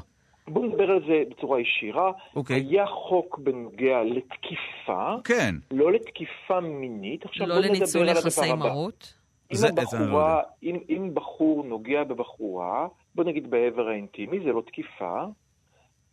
בואו נדבר על זה בצורה ישירה. Okay. אוקיי. היה חוק בנוגע לתקיפה, כן. לא לתקיפה מינית. עכשיו לא לניצול יחסי מרות? אם, זה, הבחורה, לא אם, אם בחור נוגע בבחורה, בוא נגיד בעבר האינטימי, זה לא תקיפה,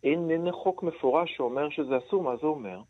אין, אין חוק מפורש שאומר שזה אסור, מה זה אומר?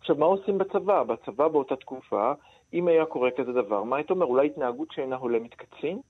עכשיו, מה עושים בצבא? בצבא באותה תקופה, אם היה קורה כזה דבר, מה היית אומר? אולי התנהגות שאינה הולמת קצין?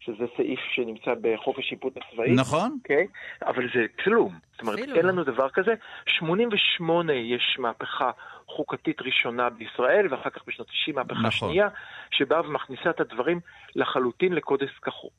שזה סעיף שנמצא בחוק השיפוט הצבאי. נכון. Okay? אוקיי? אבל זה כלום. זאת אומרת, אין לנו דבר כזה. 88 יש מהפכה חוקתית ראשונה בישראל, ואחר כך בשנות 90 מהפכה נכון. שנייה, שבאה ומכניסה את הדברים לחלוטין לקודס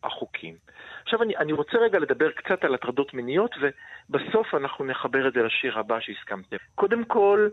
החוקים. עכשיו אני, אני רוצה רגע לדבר קצת על הטרדות מיניות, ובסוף אנחנו נחבר את זה לשיר הבא שהסכמתם. קודם כל,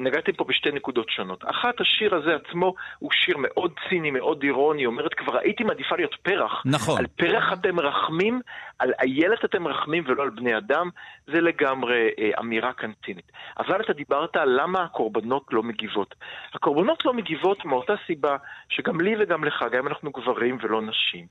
נגעתם פה בשתי נקודות שונות. אחת, השיר הזה עצמו הוא שיר מאוד ציני, מאוד אירוני, אומרת, כבר הייתי מעדיפה להיות פרח. נכון. על פרח אתם מרחמים, על איילת אתם מרחמים ולא על בני אדם, זה לגמרי אה, אמירה כאן צינית. אבל אתה דיברת על למה הקורבנות לא מגיבות. הקורבנות לא מגיבות מאותה סיבה שגם לי וגם לך, גם אם אנחנו גברים ולא נשים.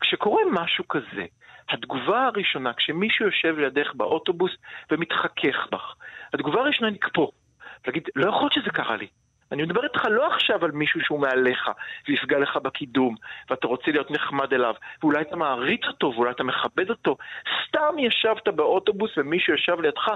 כשקורה משהו כזה, התגובה הראשונה, כשמישהו יושב לידך באוטובוס ומתחכך בך, התגובה הראשונה היא לקפוא. להגיד, לא יכול להיות שזה קרה לי. אני מדבר איתך לא עכשיו על מישהו שהוא מעליך ויפגע לך בקידום ואתה רוצה להיות נחמד אליו ואולי אתה מעריץ אותו ואולי אתה מכבד אותו סתם ישבת באוטובוס ומישהו ישב לידך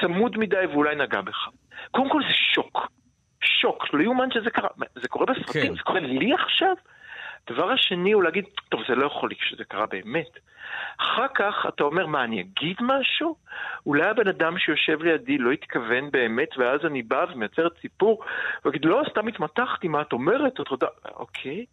צמוד מדי ואולי נגע בך. קודם כל זה שוק. שוק, לא יאומן שזה קרה. זה קורה בסרטים, כן. זה קורה לי עכשיו? הדבר השני הוא להגיד, טוב, זה לא יכול להיות שזה קרה באמת. אחר כך אתה אומר, מה, אני אגיד משהו? אולי הבן אדם שיושב לידי לא התכוון באמת, ואז אני בא ומייצר סיפור, ואגיד, לא, סתם התמתחתי, מה את אומרת? תודה. אוקיי.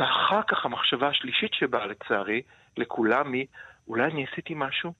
ואחר כך המחשבה השלישית שבאה לצערי, לכולם היא, אולי אני עשיתי משהו?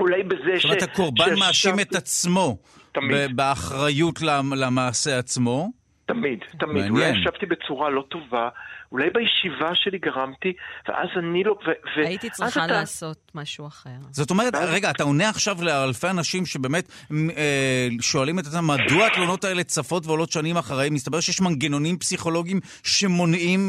אולי בזה ש... זאת אומרת, הקורבן מאשים את עצמו. תמיד. באחריות למעשה עצמו. תמיד, תמיד. מעניין. אולי ישבתי בצורה לא טובה, אולי בישיבה שלי גרמתי, ואז אני לא... ו, ו, הייתי צריכה אתה... לעשות משהו אחר. זאת אומרת, רגע, אתה עונה עכשיו לאלפי אנשים שבאמת אה, שואלים את עצמם, מדוע התלונות האלה צפות ועולות שנים אחרי? מסתבר שיש מנגנונים פסיכולוגיים שמונעים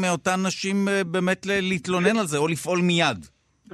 מאותן נשים אה, באמת להתלונן על זה, או לפעול מיד.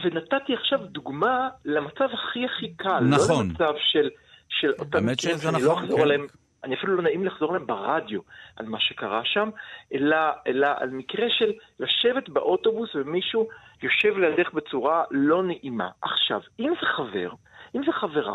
ונתתי עכשיו דוגמה למצב הכי הכי קל. נכון. לא למצב של, של אותם מקרים שאני לא נכון, לא אחזור כן. עליהם אני אפילו לא נעים לחזור להם ברדיו על מה שקרה שם, אלא, אלא על מקרה של לשבת באוטובוס ומישהו יושב לידך בצורה לא נעימה. עכשיו, אם זה חבר, אם זה חברה,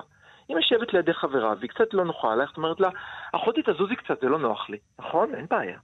אם יושבת לידך חברה והיא קצת לא נוחה עלייך, את אומרת לה, אחותי תזוזי קצת, זה לא נוח לי. נכון? אין בעיה.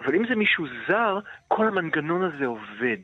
אבל אם זה מישהו זר, כל המנגנון הזה עובד.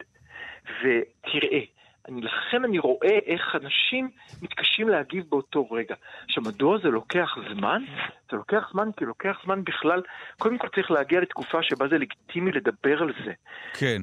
ותראה, לכן אני רואה איך אנשים מתקשים להגיב באותו רגע. עכשיו, מדוע זה לוקח זמן? זה לוקח זמן כי לוקח זמן בכלל, קודם כל צריך להגיע לתקופה שבה זה לגיטימי לדבר על זה. כן.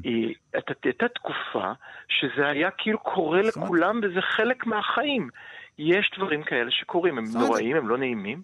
הייתה תקופה שזה היה כאילו קורה לכולם וזה חלק מהחיים. יש דברים כאלה שקורים, הם נוראים, הם לא נעימים.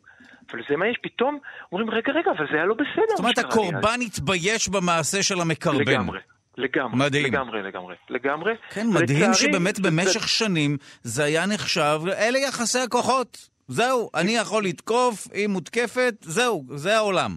אבל זה מה יש, פתאום אומרים, רגע, רגע, אבל זה היה לא בסדר. זאת אומרת, הקורבן התבייש במעשה של המקרבן. לגמרי. לגמרי, מדהים. לגמרי, לגמרי, לגמרי. כן, מדהים לצערי, שבאמת במשך זה... שנים זה היה נחשב, אלה יחסי הכוחות. זהו, אני יכול לתקוף, היא מותקפת, זהו, זה העולם.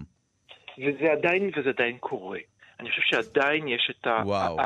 וזה עדיין, וזה עדיין קורה. אני חושב שעדיין יש את ה... וואו.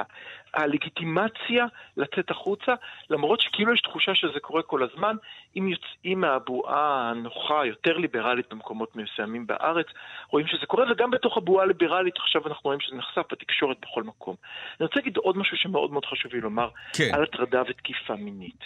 הלגיטימציה לצאת החוצה, למרות שכאילו יש תחושה שזה קורה כל הזמן, אם יוצאים מהבועה הנוחה, יותר ליברלית במקומות מסוימים בארץ, רואים שזה קורה, וגם בתוך הבועה הליברלית עכשיו אנחנו רואים שזה נחשף בתקשורת בכל מקום. אני רוצה להגיד עוד משהו שמאוד מאוד חשוב לי לומר, כן. על הטרדה ותקיפה מינית.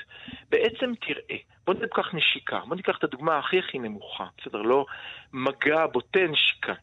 בעצם תראה, בוא ניקח נשיקה, בוא ניקח את הדוגמה הכי הכי נמוכה, בסדר? לא מגע בוטה, נשיקה.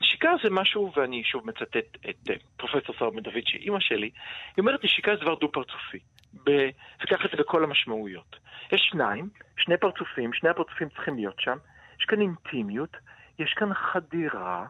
נשיקה זה משהו, ואני שוב מצטט את אה, פרופסור שר בן דוד, שהיא אימא שלי, היא אומרת נשיקה זה דבר דו-פרצופי. וקח את זה בכל המשמעויות. יש שניים, שני פרצופים, שני הפרצופים צריכים להיות שם, יש כאן אינטימיות, יש כאן חדירה,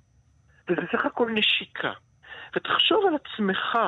וזה סך הכל נשיקה. ותחשוב על עצמך,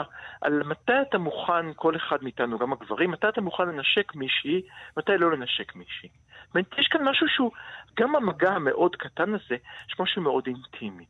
על מתי אתה מוכן, כל אחד מאיתנו, גם הגברים, מתי אתה מוכן לנשק מישהי, מתי לא לנשק מישהי. יש כאן משהו שהוא, גם המגע המאוד קטן הזה, יש משהו מאוד אינטימי.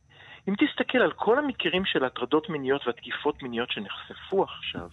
אם תסתכל על כל המקרים של הטרדות מיניות והתקיפות מיניות שנחשפו עכשיו,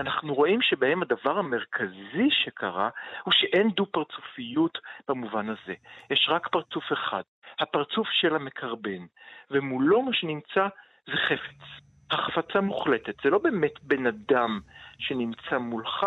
אנחנו רואים שבהם הדבר המרכזי שקרה הוא שאין דו-פרצופיות במובן הזה. יש רק פרצוף אחד, הפרצוף של המקרבן, ומולו מה שנמצא זה חפץ. החפצה מוחלטת. זה לא באמת בן אדם שנמצא מולך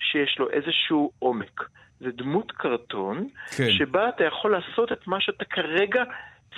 שיש לו איזשהו עומק. זה דמות קרטון, כן. שבה אתה יכול לעשות את מה שאתה כרגע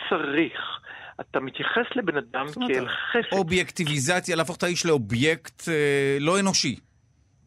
צריך. אתה מתייחס לבן אדם כאל חפץ. אובייקטיביזציה, להפוך את האיש לאובייקט אה, לא אנושי.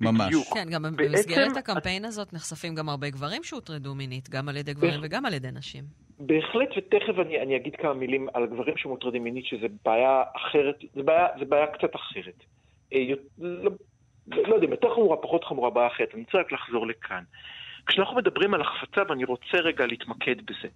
ממש. בדיוק. כן, גם בעצם במסגרת את- הקמפיין הזאת נחשפים גם הרבה גברים שהוטרדו מינית, גם על ידי גברים וגם על ידי נשים. בהחלט, ותכף אני, אני אגיד כמה מילים על גברים שמוטרדים מינית, שזה בעיה אחרת, זה בעיה, זה בעיה קצת אחרת. אה, יות- לא, לא יודע, יותר חמורה, פחות חמורה, בעיה אחרת. אני רוצה רק לחזור לכאן. כשאנחנו מדברים על החפצה, ואני רוצה רגע להתמקד בזה,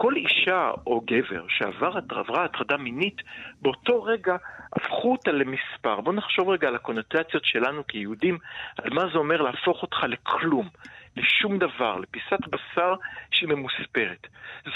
כל אישה או גבר שעבר עברה הטרדה מינית, באותו רגע הפכו אותה למספר. בואו נחשוב רגע על הקונוטציות שלנו כיהודים, על מה זה אומר להפוך אותך לכלום, לשום דבר, לפיסת בשר שהיא ממוספרת.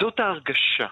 זאת ההרגשה.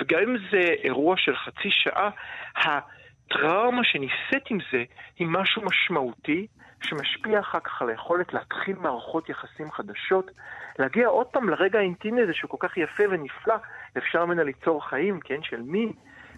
וגם אם זה אירוע של חצי שעה, הטראומה שנישאת עם זה היא משהו משמעותי, שמשפיע אחר כך על היכולת להתחיל מערכות יחסים חדשות, להגיע עוד פעם לרגע האינטימי הזה שהוא כל כך יפה ונפלא, אפשר ממנה ליצור חיים, כן, של מין,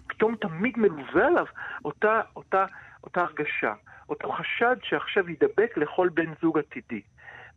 פתאום תמיד מלווה עליו אותה, אותה, אותה הרגשה, אותו חשד שעכשיו ידבק לכל בן זוג עתידי.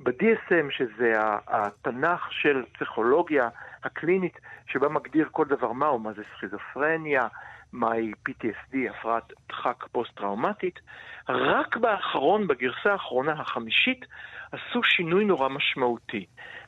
ב-DSM, שזה התנ"ך של פסיכולוגיה הקלינית, שבה מגדיר כל דבר מהו, מה זה סכיזופרניה, מהי PTSD, הפרעת דחק פוסט-טראומטית, רק באחרון, בגרסה האחרונה, החמישית, עשו שינוי נורא משמעותי.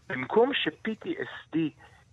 במקום ש-PTSD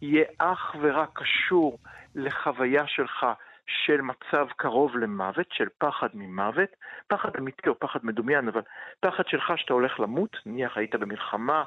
יהיה אך ורק קשור לחוויה שלך של מצב קרוב למוות, של פחד ממוות, פחד אמיתי או פחד מדומיין, אבל פחד שלך שאתה הולך למות, נניח היית במלחמה,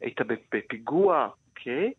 היית בפיגוע, אוקיי?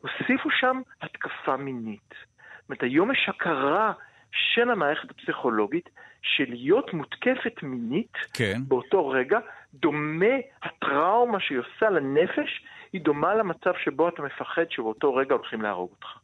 הוסיפו שם התקפה מינית. זאת אומרת, היום יש הכרה של המערכת הפסיכולוגית שלהיות מותקפת מינית כן. באותו רגע, דומה הטראומה שהיא עושה לנפש, היא דומה למצב שבו אתה מפחד שבאותו רגע הולכים להרוג אותך.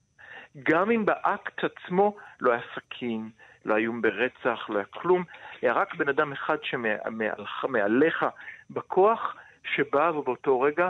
גם אם באקט עצמו לא היה סכין, לא איום ברצח, לא היה כלום, היה רק בן אדם אחד שמעליך בכוח, שבא ובאותו רגע,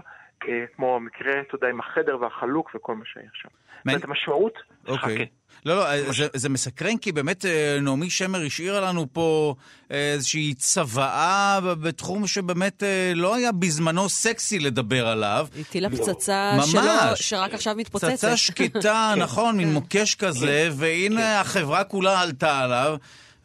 כמו המקרה, אתה יודע, עם החדר והחלוק וכל מה שהיה שם. זאת אומרת, המשמעות... אוקיי. חכה. לא, לא, זה, זה מסקרן, כי באמת אה, נעמי שמר השאירה לנו פה אה, איזושהי צוואה בתחום שבאמת אה, לא היה בזמנו סקסי לדבר עליו. הטילה פצצה ממש. שלו, שרק עכשיו מתפוצצת. פצצה שקטה, נכון, מין מוקש כזה, והנה החברה כולה עלתה עליו,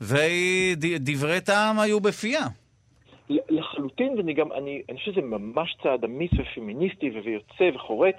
ודברי טעם היו בפיה. לחלוטין, ואני גם, אני, אני חושב שזה ממש צעד אמיץ ופמיניסטי ויוצא וחורץ,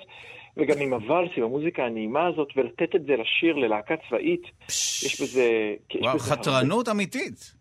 וגם עם הוואלסי, המוזיקה הנעימה הזאת, ולתת את זה לשיר ללהקה צבאית, יש בזה... יש וואו, בזה חתרנות אמיתית.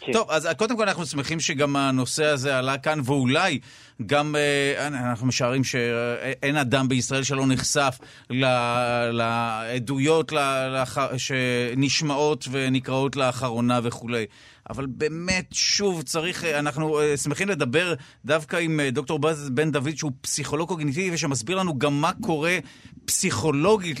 כן. טוב, אז קודם כל אנחנו שמחים שגם הנושא הזה עלה כאן, ואולי גם, אה, אנחנו משערים שאין אדם בישראל שלא נחשף ל- לעדויות ל- לאח- שנשמעות ונקראות לאחרונה וכולי. אבל באמת, שוב, צריך, אנחנו אה, שמחים לדבר דווקא עם אה, דוקטור בז בן דוד, שהוא פסיכולוג קוגניטיבי, ושמסביר לנו גם מה קורה פסיכולוגית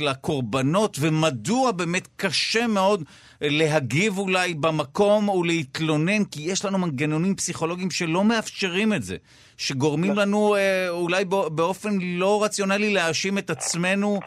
לקורבנות, ומדוע באמת קשה מאוד אה, להגיב אולי במקום ולהתלונן, כי יש לנו מנגנונים פסיכולוגיים שלא מאפשרים את זה, שגורמים לנו אה, אולי בא- באופן לא רציונלי להאשים את עצמנו.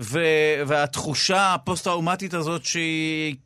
ו- והתחושה הפוסט-טראומטית הזאת שהיא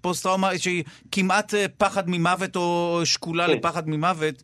פוסט-טראומה, שהיא כמעט אה, פחד ממוות או שקולה כן. לפחד ממוות,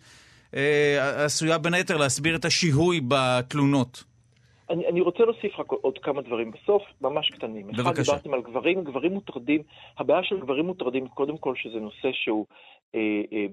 אה, עשויה בין היתר להסביר את השיהוי בתלונות. אני, אני רוצה להוסיף רק עוד כמה דברים בסוף, ממש קטנים. אחד, בבקשה. דיברתם על גברים, גברים מוטרדים, הבעיה של גברים מוטרדים, קודם כל שזה נושא שהוא אה, אה,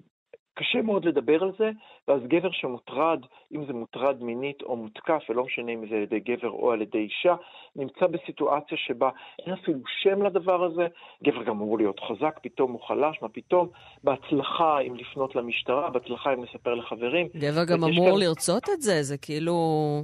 קשה מאוד לדבר על זה, ואז גבר שמוטרד, אם זה מוטרד מינית או מותקף, ולא משנה אם זה על ידי גבר או על ידי אישה, נמצא בסיטואציה שבה אין אפילו שם לדבר הזה, גבר גם אמור להיות חזק, פתאום הוא חלש, מה פתאום? בהצלחה אם לפנות למשטרה, בהצלחה אם לספר לחברים. גבר גם אמור כאן- לרצות את זה, זה כאילו...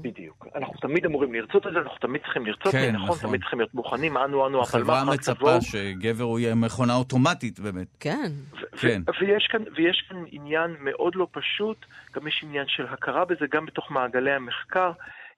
בדיוק. אנחנו תמיד אמורים לרצות את זה, אנחנו תמיד צריכים לרצות, כן, זה נכון, נכון. תמיד צריכים להיות מוכנים, אנו אנו החברה הפלמ"ח, מצפה תבואו. שגבר הוא יהיה מכונה אוטומטית באמת. כן. ו- כן. ו- ויש כאן, ויש כאן עניין מאוד לא פשוט, גם יש עניין של הכרה בזה גם בתוך מעגלי המחקר,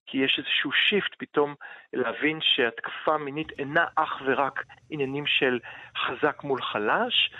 כי יש איזשהו שיפט פתאום להבין שהתקפה מינית אינה אך ורק עניינים של חזק מול חלש.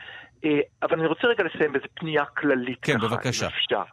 אה, אבל אני רוצה רגע לסיים באיזה פנייה כללית כן, ככה, בבקשה. אפשר.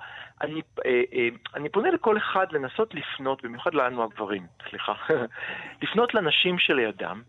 אני, אה, אה, אני פונה לכל אחד לנסות לפנות, במיוחד לנו הגברים, סליחה, לפנות לנשים שלידם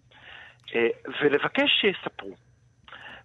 ולבקש שיספרו.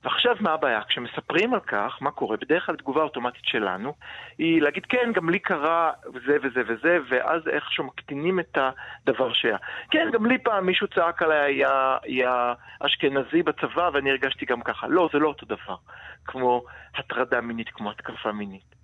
ועכשיו מה הבעיה? כשמספרים על כך, מה קורה? בדרך כלל תגובה אוטומטית שלנו היא להגיד כן, גם לי קרה זה וזה וזה, ואז איכשהו מקטינים את הדבר שהיה. כן, גם לי פעם מישהו צעק עליי, היה, היה אשכנזי בצבא ואני הרגשתי גם ככה. לא, זה לא אותו דבר. כמו הטרדה מינית, כמו התקפה מינית.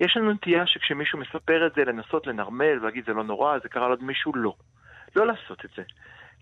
יש לנו נטייה שכשמישהו מספר את זה, לנסות לנרמל ולהגיד זה לא נורא, זה קרה לעוד מישהו, לא. לא לעשות את זה.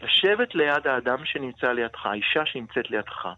לשבת ליד האדם שנמצא לידך, האישה שנמצאת לידך,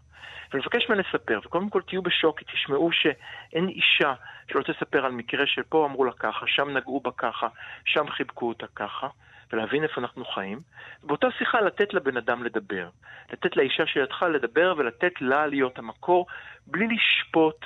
ולבקש ממנה לספר, וקודם כל תהיו בשוק, כי תשמעו שאין אישה שלא תספר על מקרה שפה אמרו לה ככה, שם נגעו בה ככה, שם חיבקו אותה ככה, ולהבין איפה אנחנו חיים. באותה שיחה לתת לבן אדם לדבר. לתת לאישה שלידך לדבר ולתת לה להיות המקור, בלי לשפוט.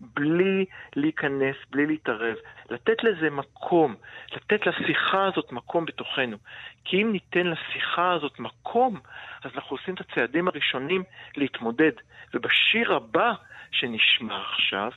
בלי להיכנס, בלי להתערב, לתת לזה מקום, לתת לשיחה הזאת מקום בתוכנו. כי אם ניתן לשיחה הזאת מקום, אז אנחנו עושים את הצעדים הראשונים להתמודד. ובשיר הבא שנשמע עכשיו,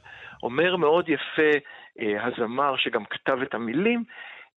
אומר מאוד יפה אה, הזמר שגם כתב את המילים,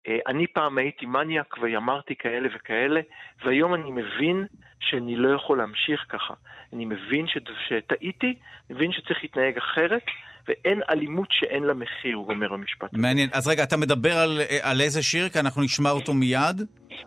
אה, אני פעם הייתי מניאק ואמרתי כאלה וכאלה, והיום אני מבין שאני לא יכול להמשיך ככה. אני מבין. שטעיתי, מבין שצריך להתנהג אחרת, ואין אלימות שאין לה מחיר, הוא אומר במשפט. מעניין. אז רגע, אתה מדבר על, על איזה שיר? כי אנחנו נשמע אותו מיד.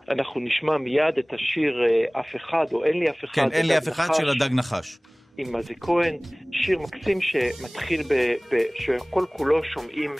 אנחנו נשמע מיד את השיר אה, אף אחד, או אין לי אף אחד. כן, אין לי אף אחד נחש, של הדג נחש. עם מזי כהן, שיר מקסים שמתחיל ב... ב שכל כולו שומעים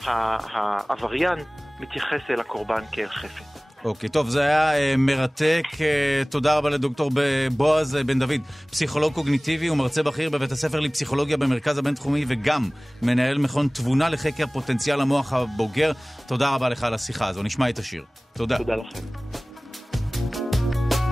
שהעבריין מתייחס אל הקורבן כאל חפץ. אוקיי, טוב, זה היה אה, מרתק. אה, תודה רבה לדוקטור בועז אה, בן דוד, פסיכולוג קוגניטיבי ומרצה בכיר בבית הספר לפסיכולוגיה במרכז הבינתחומי וגם מנהל מכון תבונה לחקר פוטנציאל המוח הבוגר. תודה רבה לך על השיחה הזו. נשמע את השיר. תודה. תודה לכם.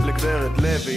לגברת לוי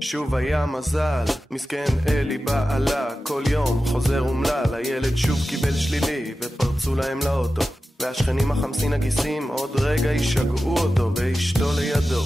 שוב היה מזל, מסכן אלי בעלה, כל יום חוזר אומלל, הילד שוב קיבל שלילי, ופרצו להם לאוטו. והשכנים החמסין הגיסים עוד רגע ישגעו אותו, ואשתו לידו.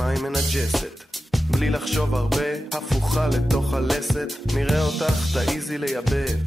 היא מנג'סת? בלי לחשוב הרבה, הפוכה לתוך הלסת, נראה אותך, תעיזי לייבב.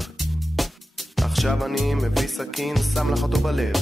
עכשיו אני מביא סכין, שם לך אותו בלב.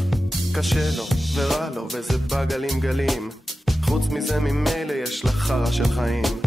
קשה לו, ורע לו, וזה בא גלים גלים. חוץ מזה ממילא יש לך חרא של חיים.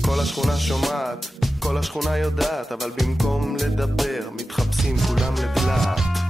כל השכונה שומעת, כל השכונה יודעת, אבל במקום לדבר, מתחפשים כולם לדלעת.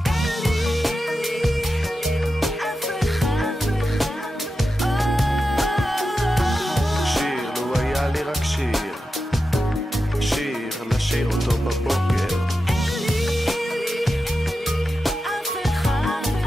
רק שיר. שיר, לשיר אותו בבוקר.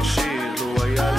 שיר, היה.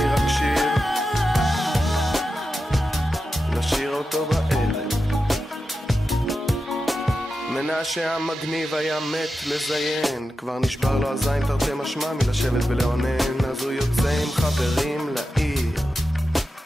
מנשה המגניב היה מת לזיין, כבר נשבר לו הזין תרתי משמע מלשבת ולאונן, אז הוא יוצא עם חברים לעיר.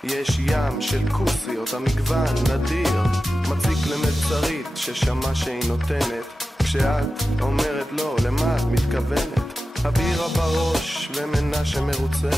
יש ים של כוסיות, המגוון נדיר, מציק למצרית ששמע שהיא נותנת, כשאת אומרת לא, למה את מתכוונת? הבירה בראש ומנשה מרוצה,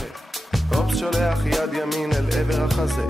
אופס שולח יד ימין אל עבר החזה.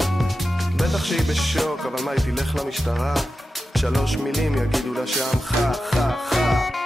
בטח שהיא בשוק, אבל מה היא תלך למשטרה? שלוש מילים יגידו לה שם חה חה חה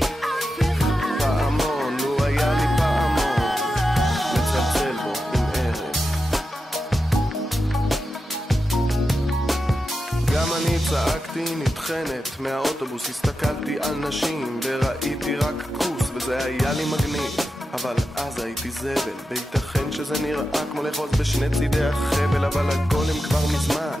מדוכנת מהאוטובוס הסתכלתי על נשים וראיתי רק כוס וזה היה לי מגניב. אבל אז הייתי זבל וייתכן שזה נראה כמו לאחוז בשני צידי החבל אבל הגולם כבר מזמן.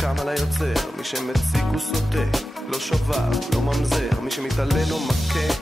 קם על היוצר מי שמציג הוא סוטה לא שובר, לא ממזר מי שמתעלל או מכה.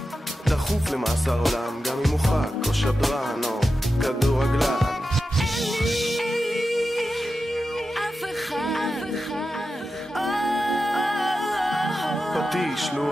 דחוף למאסר עולם גם אם הוא ח"כ או שדרן או כדורגלן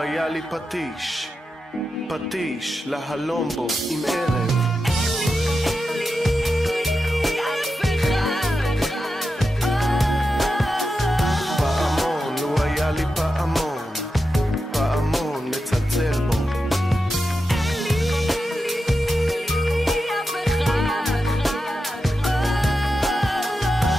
היה לי פטיש, פטיש להלום בו עם ערב.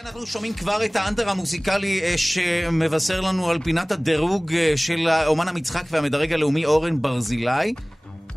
אנחנו שומעים כבר את האנטר המוזיקלי אה, שמבשר לנו על פינת הדירוג אה, של האומן המצחק והמדרג הלאומי אורן ברזילי.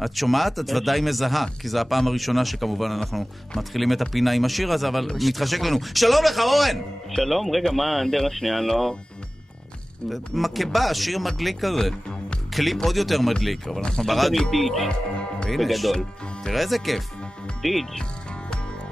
את שומעת? את ודאי מזהה, כי זו הפעם הראשונה שכמובן אנחנו מתחילים את הפינה עם השיר הזה, אבל מתחשק לנו. שלום לך, אורן! שלום, רגע, מה האנדר השנייה? לא... מקבה, שיר מדליק כזה. קליפ עוד יותר מדליק, אבל אנחנו ברדיו. בגדול. תראה איזה כיף. דיג'.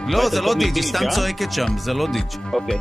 לא, מה, זה לא דיג', היא סתם אה? צועקת שם, זה לא דיג'. אוקיי.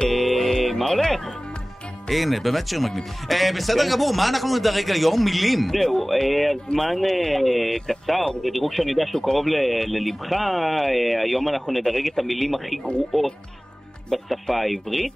אה, מה הולך? הנה, באמת שיר מגניב. אה, בסדר גמור, מה אנחנו נדרג היום? מילים. זהו, הזמן קצר, זה דירוג שאני יודע שהוא קרוב ללבך. היום אנחנו נדרג את המילים הכי גרועות בשפה העברית.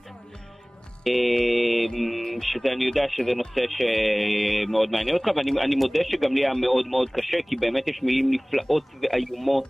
שזה, אני יודע שזה נושא שמאוד מעניין אותך, ואני אני מודה שגם לי היה מאוד מאוד קשה, כי באמת יש מילים נפלאות ואיומות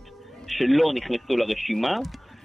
שלא נכנסו לרשימה.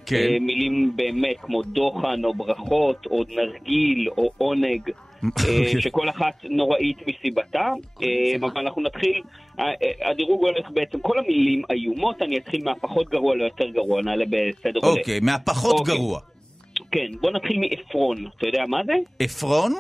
כן. אה, מילים באמת כמו דוחן, או ברכות, או נרגיל, או עונג, אה, אוקיי. שכל אחת נוראית מסיבתה. אה, אבל אנחנו נתחיל, אה, אה, הדירוג הולך בעצם, כל המילים איומות, אני אתחיל מהפחות גרוע ליותר גרוע, נעלה בסדר עולה. אוקיי, מהפחות אוקיי. גרוע. כן, בוא נתחיל מעפרון, אתה יודע מה זה? עפרון?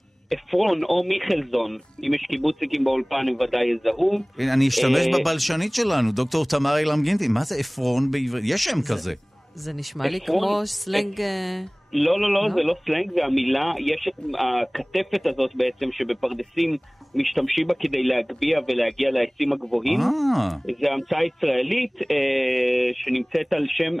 עפרון או מיכלזון, אם יש קיבוצניקים באולפן הם ודאי יזהו. הנה, אני אשתמש אה, בבלשנית שלנו, דוקטור תמר אילם גינטי. מה זה עפרון בעברית? יש שם כזה. זה נשמע לי? כמו סלנג... אה, לא, לא, לא, לא? זה לא סלנג, זה המילה, יש את הקטפת הזאת בעצם שבפרדסים משתמשים בה כדי להגביה ולהגיע לעצים הגבוהים. אה, זה המצאה ישראלית אה, שנמצאת על שם,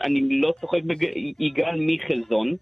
אני לא צוחק. יגאל מיכלזון, אה,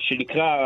שנקרא,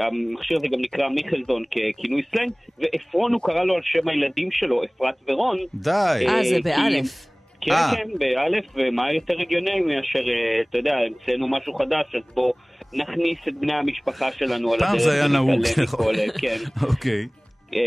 המכשיר הזה גם נקרא מיכלזון ככינוי סלנג, ועפרון הוא קרא לו על שם הילדים שלו, אפרת ורון. די. אה, זה כי- באלף. כן, אה. כן, באלף, ומה יותר הגיוני מאשר, אה, אתה יודע, המצאנו משהו חדש, אז בוא נכניס את בני המשפחה שלנו על פעם הדרך. זה היה נהוג, אה, כן. אוקיי. אה,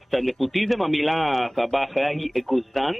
קצת נפוטיזם, המילה הבאה אחריה היא אגוזן.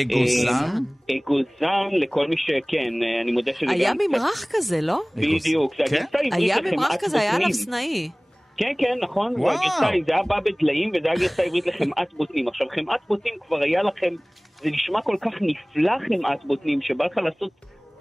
אגוזן? אגוזן לכל מי שכן, אה, אני מודה שזה היה גם... קצת- ממרח כזה, לא? בדיוק, זה כן? הגרסה העברית היה ממרח כזה, היה עליו. סנאי. כן, כן, נכון, זה וואו. הגרסה, זה היה בא בדליים וזה היה גרסה עברית לחמאת בוטנים. עכשיו, חמאת בוטנים כבר היה לכם, זה נשמע כל כך נפלא חמאת בוטנים, שבא לך לעשות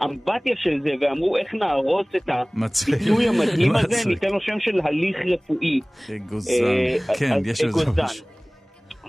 אמבטיה של זה, ואמרו איך נהרוס את. הביטוי המדהים הזה. ניתן לו שם של הליך רפואי. אגוזן. אה, כן, יש לזה. משהו.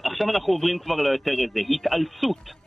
עכשיו אנחנו עוברים כבר ליותר איזה, התעלסות.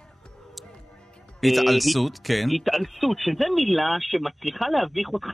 התעלסות, כן. התעלסות, שזו מילה שמצליחה להביך אותך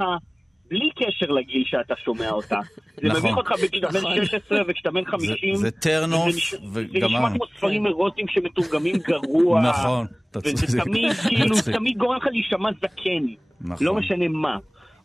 בלי קשר לגיל שאתה שומע אותה. זה נכון. מביך אותך בגיל בן נכון. 16 וכשאתה בן 50. זה וזה off נש- זה וגמרנו. נשמע כמו ספרים אירוטיים שמתורגמים גרוע. נכון, וזה. תמיד, כאילו. תמיד גורם לך להישמע זקן. נכון. לא משנה מה.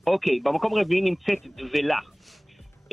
אוקיי, במקום רביעי נמצאת דבלה.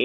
אמ,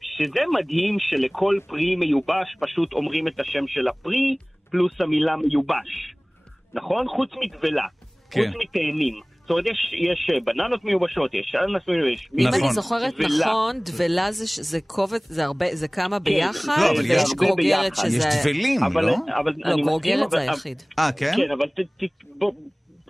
שזה מדהים שלכל פרי מיובש פשוט אומרים את השם של הפרי פלוס המילה מיובש. נכון? חוץ מדבלה. כן. חוץ מתאנים. זאת אומרת, יש, יש אה, בננות מיובשות, יש אננס מיובש, יש אם נכון. אני זוכרת דבלה. נכון, דבלה זה, זה קובץ, זה הרבה, זה כמה ביחד, לא, אבל יש ויש גרוגרת ביחד. יש שזה... דבלים, אבל, לא? אבל לא, גרוגרת זה היחיד. אה, כן? כן, אבל ת, ת, בוא,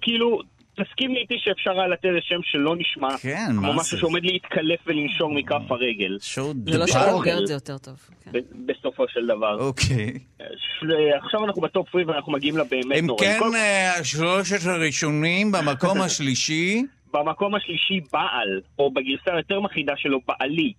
כאילו, תסכים איתי שאפשר היה לתת איזה שם שלא נשמע כן, כמו משהו זה? שעומד להתקלף ולנשור מכף הרגל, זה לא דבל? שגרוגרת זה יותר טוב. כן. בסופו של דבר. אוקיי. של- עכשיו אנחנו בטופ פרי ואנחנו מגיעים לבאמת אם נוראים. כן, כל- אה, שלושת הראשונים במקום השלישי, במקום השלישי בעל, או בגרסה היותר מחידה שלו בעלי.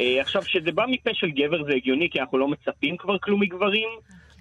אה, עכשיו, כשזה בא מפה של גבר זה הגיוני, כי אנחנו לא מצפים כבר כלום מגברים,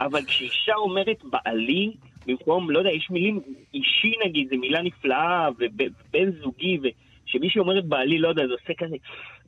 אבל כשאישה אומרת בעלי, במקום, לא יודע, יש מילים, אישי נגיד, זו מילה נפלאה, ובן זוגי, וכשמישהי אומרת בעלי, לא יודע, זה עושה כזה,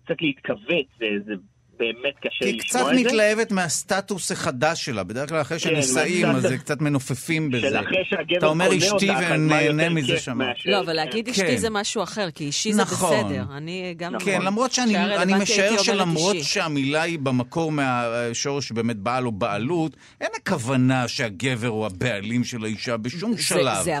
קצת להתכווץ, זה, זה באמת קשה כי לשמוע קצת את זה. מתלהבת מהסטטוס החדש שלה. בדרך כלל אחרי כן, שנישאים, אז זה קצת מנופפים בזה. של אחרי שהגבר אתה אומר אשתי אז ונהנה מזה שם. לא, אבל להגיד כן. אשתי זה משהו אחר, כי אישי זה נכון. בסדר. אני גם... כן, למרות שאני משער שלמרות. שהמילה היא במקור מהשורש באמת בעל או בעלות, אין הכוונה שהגבר הוא הבעלים של האישה בשום זה- שלב. זה אה,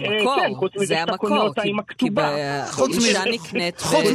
כן, המקור, חוץ מזה זה שאתה המקור. קונה אותה כי- עם כי הכתובה. ב- חוץ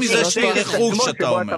מזה- שהיא. רכוש, כמו אתה אומר.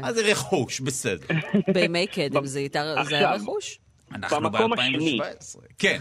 מה זה רכוש? בסדר. בימי קדם זה היה רכוש? אנחנו במקום השני. ב-2017. כן.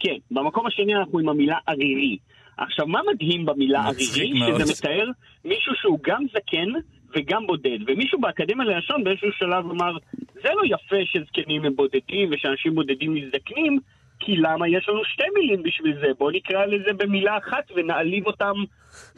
כן, במקום השני אנחנו עם המילה ערירי. עכשיו, מה מדהים במילה ערירי? שזה מתאר מישהו שהוא גם זקן וגם בודד. ומישהו באקדמיה ללשון באיזשהו שלב אמר, זה לא יפה שזקנים הם בודדים ושאנשים בודדים מזדקנים, כי למה יש לנו שתי מילים בשביל זה? בואו נקרא לזה במילה אחת ונעליב אותם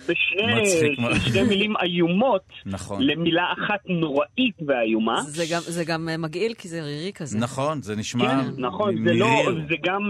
בשני מצחיק מאוד. שתי מילים איומות נכון. למילה אחת נוראית ואיומה. זה גם- זה גם אה, מגעיל, כי זה רירי כזה. נכון, זה נשמע כן, נכון, זה לא. זה גם,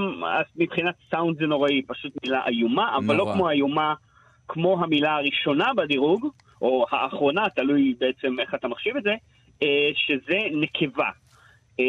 מבחינת סאונד זה נוראי, פשוט מילה איומה, אבל נורא. לא כמו איומה, כמו המילה הראשונה בדירוג, או האחרונה, תלוי בעצם איך אתה מחשיב את זה, אה, שזה נקבה. אה,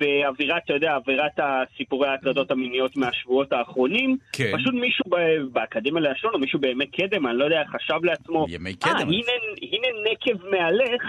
באווירת, אתה יודע, אווירת הסיפורי ההטרדות המיניות מהשבועות האחרונים, כן. פשוט מישהו ב- באקדמיה ללשון, או מישהו בימי קדם, אני לא יודע, חשב לעצמו, ימי אה, קדם. הנה, הנה נקב מהלך,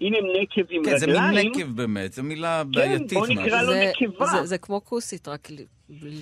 הנה נקב עם כן, זה מין רגליים. נקב באמת, זו מילה כן, בעייתית בוא נקרא. לו זה- נקבה. זה- זה כמו כוסית, רק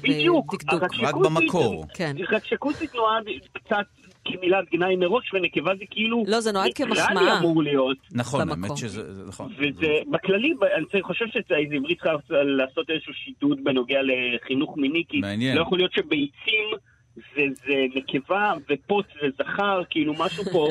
בדיוק, בדקדוק. רק במקור. כן. רק שכוסית נועד קצת כמילת גנאי מראש, ונקבה זה כאילו... לא, זה נועד כמחמאה. אמור להיות. נכון. האמת שזה, זה נכון. וזה, בכללי, אני חושב שאיזה עברית צריכה לעשות איזשהו שידוד בנוגע לחינוך מיני, כי מעניין. לא יכול להיות שביצים זה, זה נקבה ופוץ זה זכר, כאילו משהו פה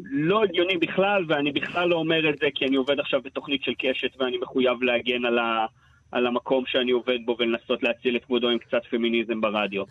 לא הגיוני בכלל, ואני בכלל לא אומר את זה כי אני עובד עכשיו בתוכנית של קשת ואני מחויב להגן על, ה, על המקום שאני עובד בו ולנסות להציל את כבודו עם קצת פמיניזם ברדיו.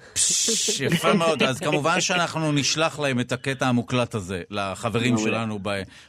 יפה מאוד, אז כמובן שאנחנו נשלח להם את הקטע המוקלט הזה, לחברים. שלנו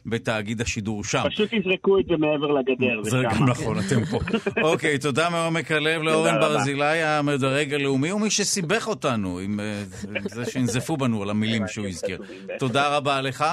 בתאגיד השידור שם. פשוט תזרקו את זה מעבר לגדר, זה. גם נכון, אתם פה. אוקיי, תודה מעומק הלב לאורן. ברזילי, המדרג הלאומי, ומי שסיבך אותנו עם אה, זה שנזפו בנו על המילים שהוא הזכיר. תודה רבה לך.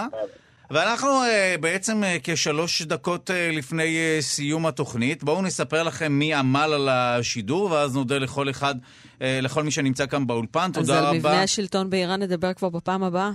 ואנחנו אה, בעצם אה, כשלוש דקות אה, לפני אה, סיום התוכנית. בואו נספר לכם מי עמל על השידור, ואז נודה לכל אחד, אה, לכל מי שנמצא כאן באולפן. אז תודה על רבה. מבנה השלטון באיראן נדבר כבר בפעם הבאה.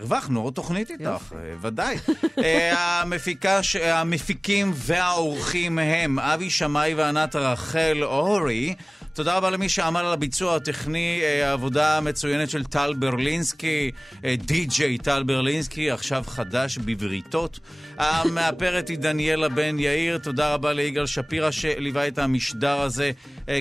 הרווחנו עוד תוכנית איתך, אה, ודאי. אה, המפיקה, המפיקים והאורחים הם אבי שמאי וענת רחל אורי. תודה רבה למי שעמל על הביצוע הטכני, אה, העבודה המצוינת של טל ברלינסקי, אה, די.ג'יי טל ברלינסקי, עכשיו חדש בבריתות. המאפרת היא דניאלה בן יאיר, תודה רבה ליגאל שפירא שליווה את המשדר הזה אה,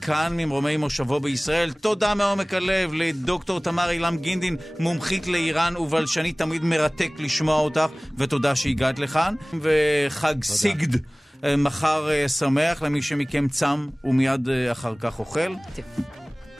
כאן ממרומי מושבו בישראל. תודה מעומק הלב לדוקטור תמר אילם גינדין, מומחית לאיראן ובלשנית, תמיד מרתק לשמוע אותך, ותודה שהגעת לכאן. וחג סיגד. אה, מחר אה, שמח למי שמכם צם ומיד אה, אחר כך אוכל.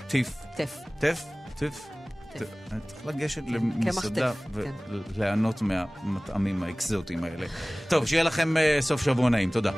טיף. טיף. טף? טף? אני צריך לגשת למסעדה טף, כן. וליהנות מהמטעמים האקזוטיים האלה. טוב, שיהיה לכם סוף שבוע נעים. תודה.